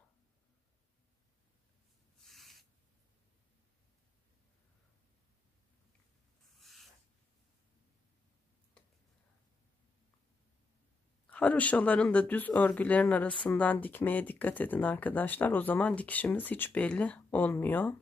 Haroşaların da düz örgülerin arasından dikmeye dikkat edin arkadaşlar. O zaman dikişimiz hiç belli olmuyor.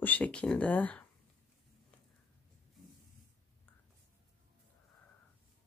Bu şekilde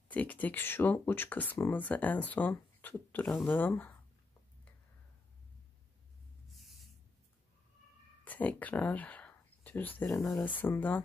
tek tek şu uç kısmımızı en son tutturalım. Tekrar düzlerin arasından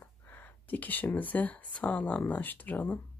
dikişimizi sağlamlaştıralım.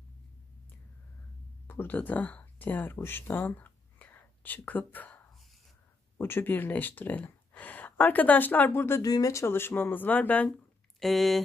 Burada da diğer uçtan çıkıp ucu birleştirelim. Arkadaşlar burada düğme çalışmamız var. Ben e,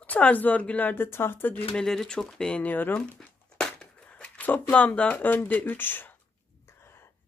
bu tarz örgülerde tahta düğmeleri çok beğeniyorum. Toplamda önde 3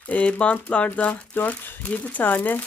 e, bantlarda 4-7 tane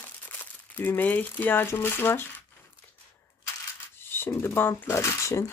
düğmeye ihtiyacımız var. Şimdi bantlar için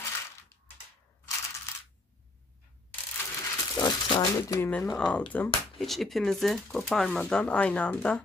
4 tane düğmemi aldım. Hiç ipimizi koparmadan aynı anda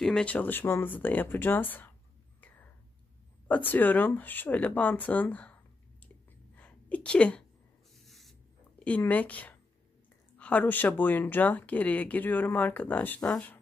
düğme çalışmamızı da yapacağız. Batıyorum. Şöyle bantın 2 ilmek haroşa boyunca geriye giriyorum arkadaşlar.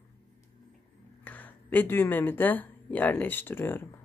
Ve düğmemi de yerleştiriyorum.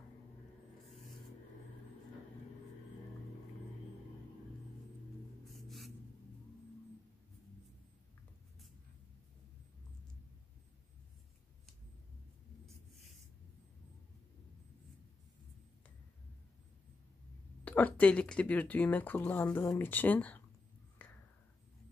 Dört delikli bir düğme kullandığım için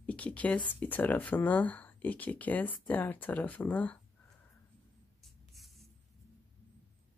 iki kez bir tarafını iki kez diğer tarafını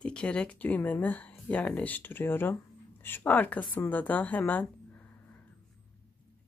dikerek düğmemi yerleştiriyorum. Şu arkasında da hemen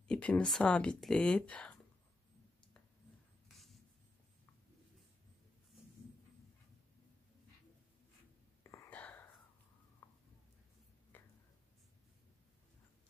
ipimi sabitleyip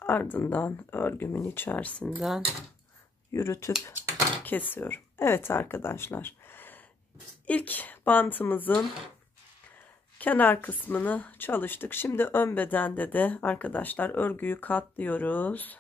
ardından örgümün içerisinden yürütüp kesiyorum. Evet arkadaşlar. İlk bantımızın kenar kısmını çalıştık. Şimdi ön bedende de arkadaşlar örgüyü katlıyoruz.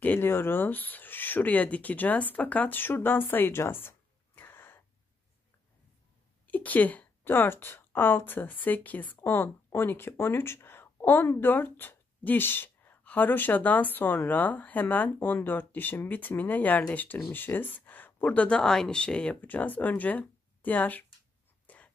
Geliyoruz. Şuraya dikeceğiz. Fakat şuradan sayacağız. 2, 4, 6, 8, 10, 12, 13, 14 diş haroşadan sonra hemen 14 dişin bitimine yerleştirmişiz. Burada da aynı şeyi yapacağız. Önce diğer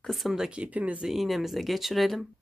kısımdaki ipimizi iğnemize geçirelim.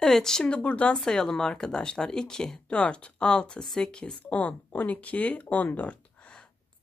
Evet şimdi buradan sayalım arkadaşlar. 2, 4, 6, 8, 10, 12, 14.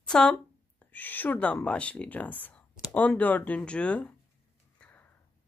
Tam şuradan başlayacağız. 14.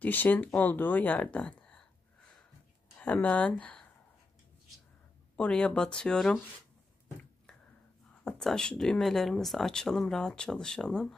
dişin olduğu yerden. Hemen oraya batıyorum. Hatta şu düğmelerimizi açalım rahat çalışalım.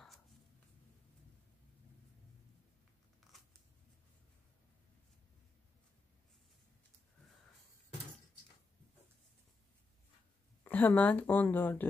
hemen 14.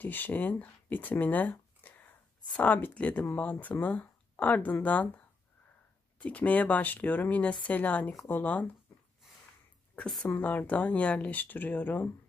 dişin bitimine sabitledim bantımı. Ardından dikmeye başlıyorum. Yine selanik olan kısımlardan yerleştiriyorum.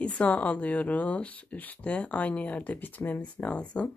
hiza alıyoruz. Üste aynı yerde bitmemiz lazım.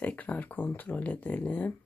Tekrar kontrol edelim.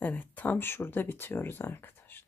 Evet tam şurada bitiyoruz arkadaşlar.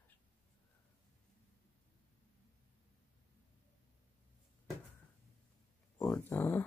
Burada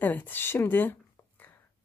Evet şimdi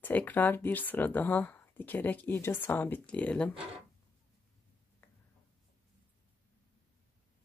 tekrar bir sıra daha dikerek iyice sabitleyelim.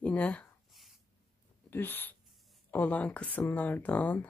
Yine düz olan kısımlardan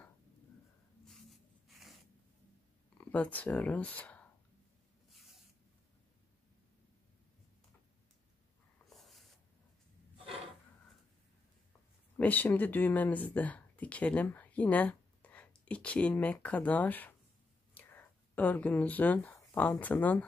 batıyoruz. Ve şimdi düğmemizi de dikelim. Yine 2 ilmek kadar örgümüzün bantının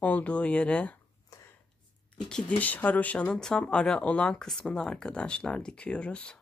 olduğu yere iki diş haroşanın tam ara olan kısmını arkadaşlar dikiyoruz.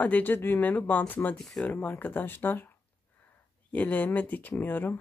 Sadece düğmemi bantıma dikiyorum arkadaşlar. Yeleğime dikmiyorum.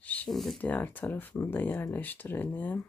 Şimdi diğer tarafını da yerleştirelim.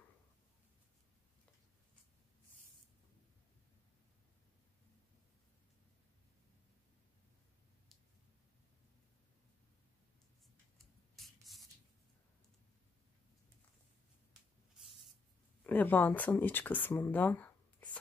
ve bantın iç kısmından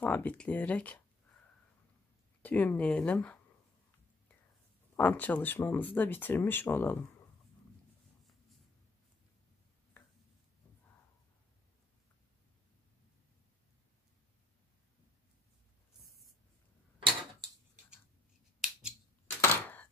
sabitleyerek düğümleyelim. Bant çalışmamızı da bitirmiş olalım.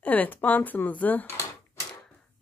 Evet bantımızı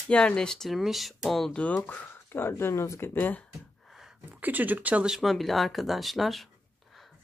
yerleştirmiş olduk. Gördüğünüz gibi bu küçücük çalışma bile arkadaşlar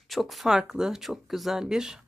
çok farklı, çok güzel bir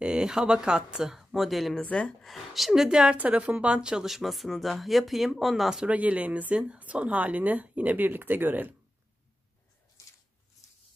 e, hava kattı modelimize. Şimdi diğer tarafın bant çalışmasını da yapayım. Ondan sonra yeleğimizin son halini yine birlikte görelim.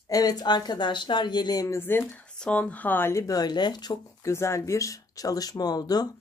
Evet arkadaşlar yeleğimizin son hali böyle. Çok güzel bir çalışma oldu.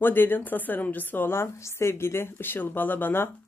Modelin tasarımcısı olan sevgili Işıl Balaban'a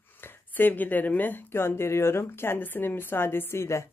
sevgilerimi gönderiyorum. Kendisinin müsaadesiyle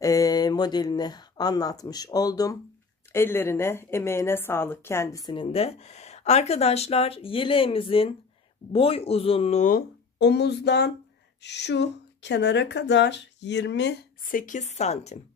e, modelini anlatmış oldum. Ellerine, emeğine sağlık kendisinin de. Arkadaşlar yeleğimizin boy uzunluğu omuzdan şu kenara kadar 28 santim.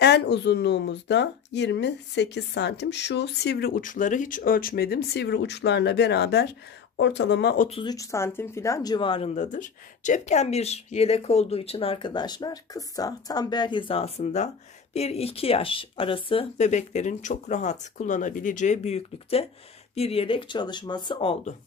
En uzunluğumuzda 28 santim. Şu sivri uçları hiç ölçmedim. Sivri uçlarla beraber ortalama 33 santim filan civarındadır. Cepken bir yelek olduğu için arkadaşlar kısa tam bel hizasında 1-2 yaş arası bebeklerin çok rahat kullanabileceği büyüklükte bir yelek çalışması oldu.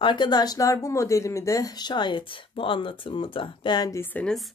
Arkadaşlar bu modelimi de şayet bu anlatımı da beğendiyseniz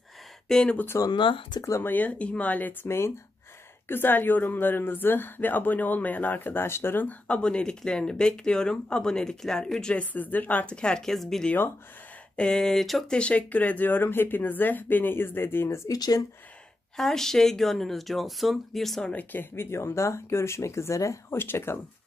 beğeni butonuna tıklamayı ihmal etmeyin. Güzel yorumlarınızı ve abone olmayan arkadaşların aboneliklerini bekliyorum. Abonelikler ücretsizdir. Artık herkes biliyor. Ee, çok teşekkür ediyorum hepinize beni izlediğiniz için. Her şey gönlünüzce olsun. Bir sonraki videomda görüşmek üzere. Hoşçakalın.